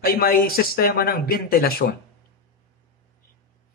ay may sistema ng ventilasyon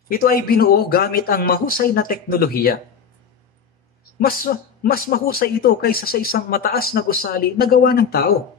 ito ay binuo gamit ang mahusay na teknolohiya. Mas, mas mahusay ito kaysa sa isang mataas na gusali na gawa ng tao.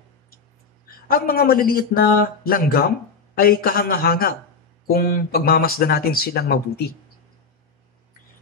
Ang mga maliliit na langgam ay kahanga-hanga kung pagmamasdan natin silang mabuti.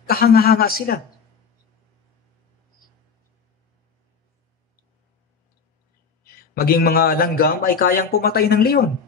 Kahanga-hanga sila. Maging mga langgam ay kayang pumatay ng leon.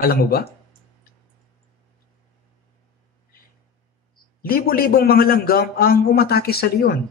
Alam mo ba? Libo-libong mga langgam ang umatake sa leon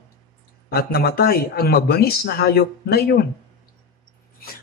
at namatay ang mabangis na hayop na iyon.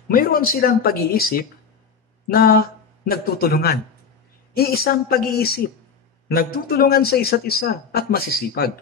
mayroon silang pag-iisip na nagtutulungan. Iisang pag-iisip, nagtutulungan sa isa't isa at masisipag.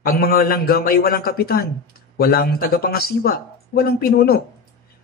Ang mga langgam ay walang kapitan, walang tagapangasiwa, walang pinuno.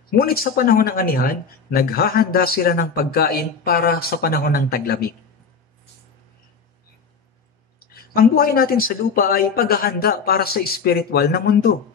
Ngunit sa panahon ng anihan, naghahanda sila ng pagkain para sa panahon ng taglamig. Ang buhay natin sa lupa ay paghahanda para sa espiritual na mundo.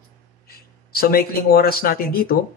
Sa maikling oras natin dito,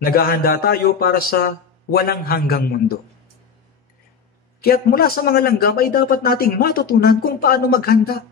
naghahanda tayo para sa walang hanggang mundo. Kaya't mula sa mga langgam ay dapat nating matutunan kung paano maghanda.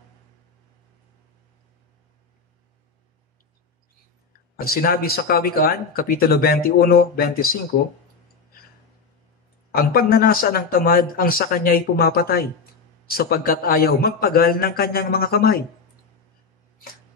At sinabi sa Kawikaan, Kapitulo 21, 25, Ang pagnanasa ng tamad ang sa kanya'y pumapatay, sapagkat ayaw magpagal ng kanyang mga kamay.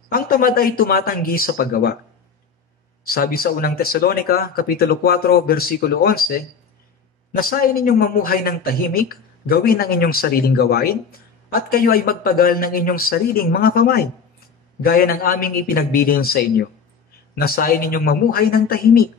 Ang tamad ay tumatanggi sa paggawa. Sabi sa unang Tesalonika, Kapitulo 4, versikulo 11, Nasain ninyong mamuhay ng tahimik, gawin ang inyong sariling gawain, at kayo ay magpagal ng inyong sariling mga kamay, gaya ng aming ipinagbilin sa inyo nasayin ninyong mamuhay ng tahimik,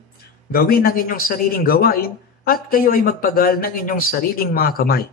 gawin ang inyong sariling gawain, at kayo ay magpagal ng inyong sariling mga kamay.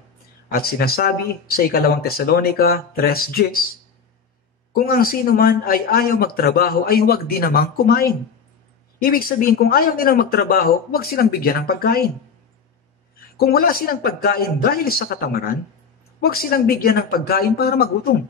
At sinasabi sa ikalawang Tesalonika 3.10, Kung ang sino man ay ayaw magtrabaho ay huwag din namang kumain. Ibig sabihin, kung ayaw nilang magtrabaho, huwag silang bigyan ng pagkain. Kung wala silang pagkain dahil sa katamaran, huwag silang bigyan ng pagkain para magutom.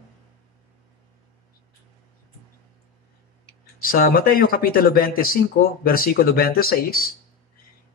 Sa Mateo Kapitulo 25, versikulo 26,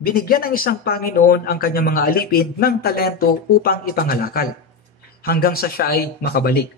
binigyan ng isang Panginoon ang kanyang mga alipin ng talento upang ipangalakal, hanggang sa siya ay makabalik.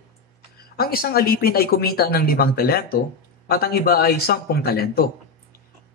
Ang isang alipin ay kumita ng limang talento, at ang iba ay sampung talento.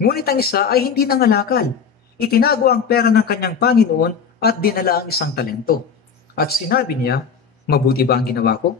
Ngunit ang isa ay hindi nangalakal. Itinago ang pera ng kanyang Panginoon at dinala ang isang talento. At sinabi niya, mabuti ba ang ginawa ko?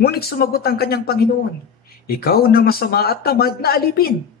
Ngunit sumagot ang kanyang Panginoon, Ikaw na masama at tamad na alipin.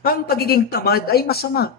Ang pagiging tamad ay masama.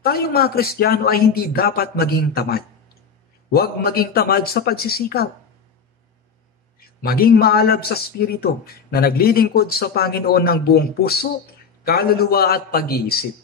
Tayong mga Kristiyano ay hindi dapat maging tamad. Huwag maging tamad sa pagsisikap. Maging maalab sa spirito na naglilingkod sa Panginoon ng buong puso, kaluluwa at pag-iisip.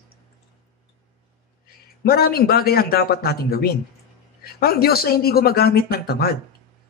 Maraming bagay ang dapat nating gawin. Ang Diyos ay hindi gumagamit ng tamad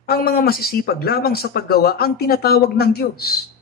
ang mga masisipag lamang sa paggawa ang tinatawag ng Diyos.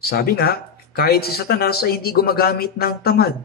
Sabi nga, kahit si Satanas ay hindi gumagamit ng tamad.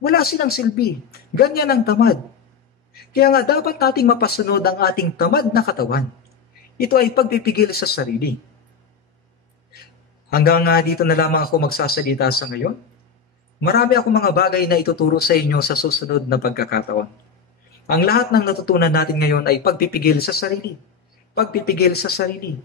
Wala silang silbi. Ganyan ang tamad. Kaya nga dapat nating mapasunod ang ating tamad na katawan. Ito ay pagpipigil sa sarili. Hanggang nga dito na lamang ako magsasalita sa ngayon. Marami akong mga bagay na ituturo sa inyo sa susunod na pagkakataon. Ang lahat ng natutunan natin ngayon ay pagpipigil sa sarili pagpipigil sa sarili.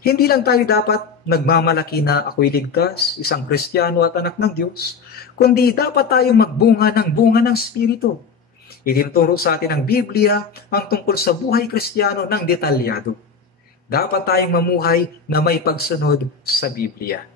Hindi lang tayo dapat nagmamalaki na ako'y ligtas, isang Kristiyano at anak ng Diyos, kundi dapat tayong magbunga ng bunga ng Espiritu. Itinuturo sa atin ng Biblia ang tungkol sa buhay Kristiyano ng detalyado. Dapat tayong mamuhay na may pagsunod sa Biblia.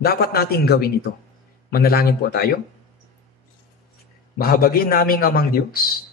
Dapat nating gawin ito. Manalangin po tayo. Mahabagin naming amang Diyos,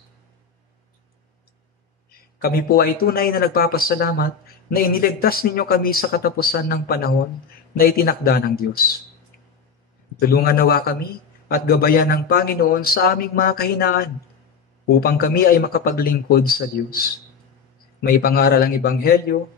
kami po ay tunay na nagpapasalamat na iniligtas ninyo kami sa katapusan ng panahon na itinakda ng Diyos. Tulungan nawa kami at gabayan ng Panginoon sa aming mga kahinaan upang kami ay makapaglingkod sa Diyos. May pangaral ang Ebanghelyo,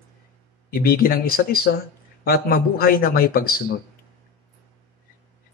ibigin ang isa't isa, at mabuhay na may pagsunod.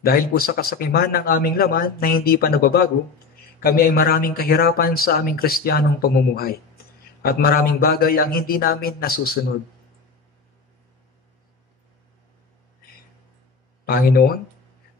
Dahil po sa kasakiman ng aming laman na hindi pa nababago, kami ay maraming kahirapan sa aming kristyanong pamumuhay at maraming bagay ang hindi namin nasusunod. Panginoon,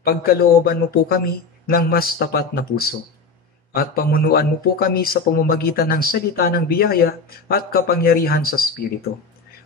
pagkalooban mo po kami ng mas tapat na puso at pamunuan mo po kami sa pamamagitan ng salita ng biyaya at kapangyarihan sa Espiritu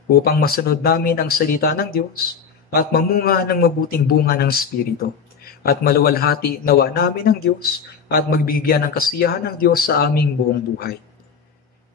upang masunod namin ang salita ng Diyos at mamunga ng mabuting bunga ng Espiritu at maluwalhati nawa namin ng Diyos at magbigyan ng kasiyahan ng Diyos sa aming buong buhay.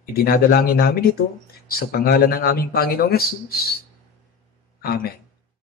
Idinadalangin namin ito sa pangalan ng aming Panginoong Yesus. Amen.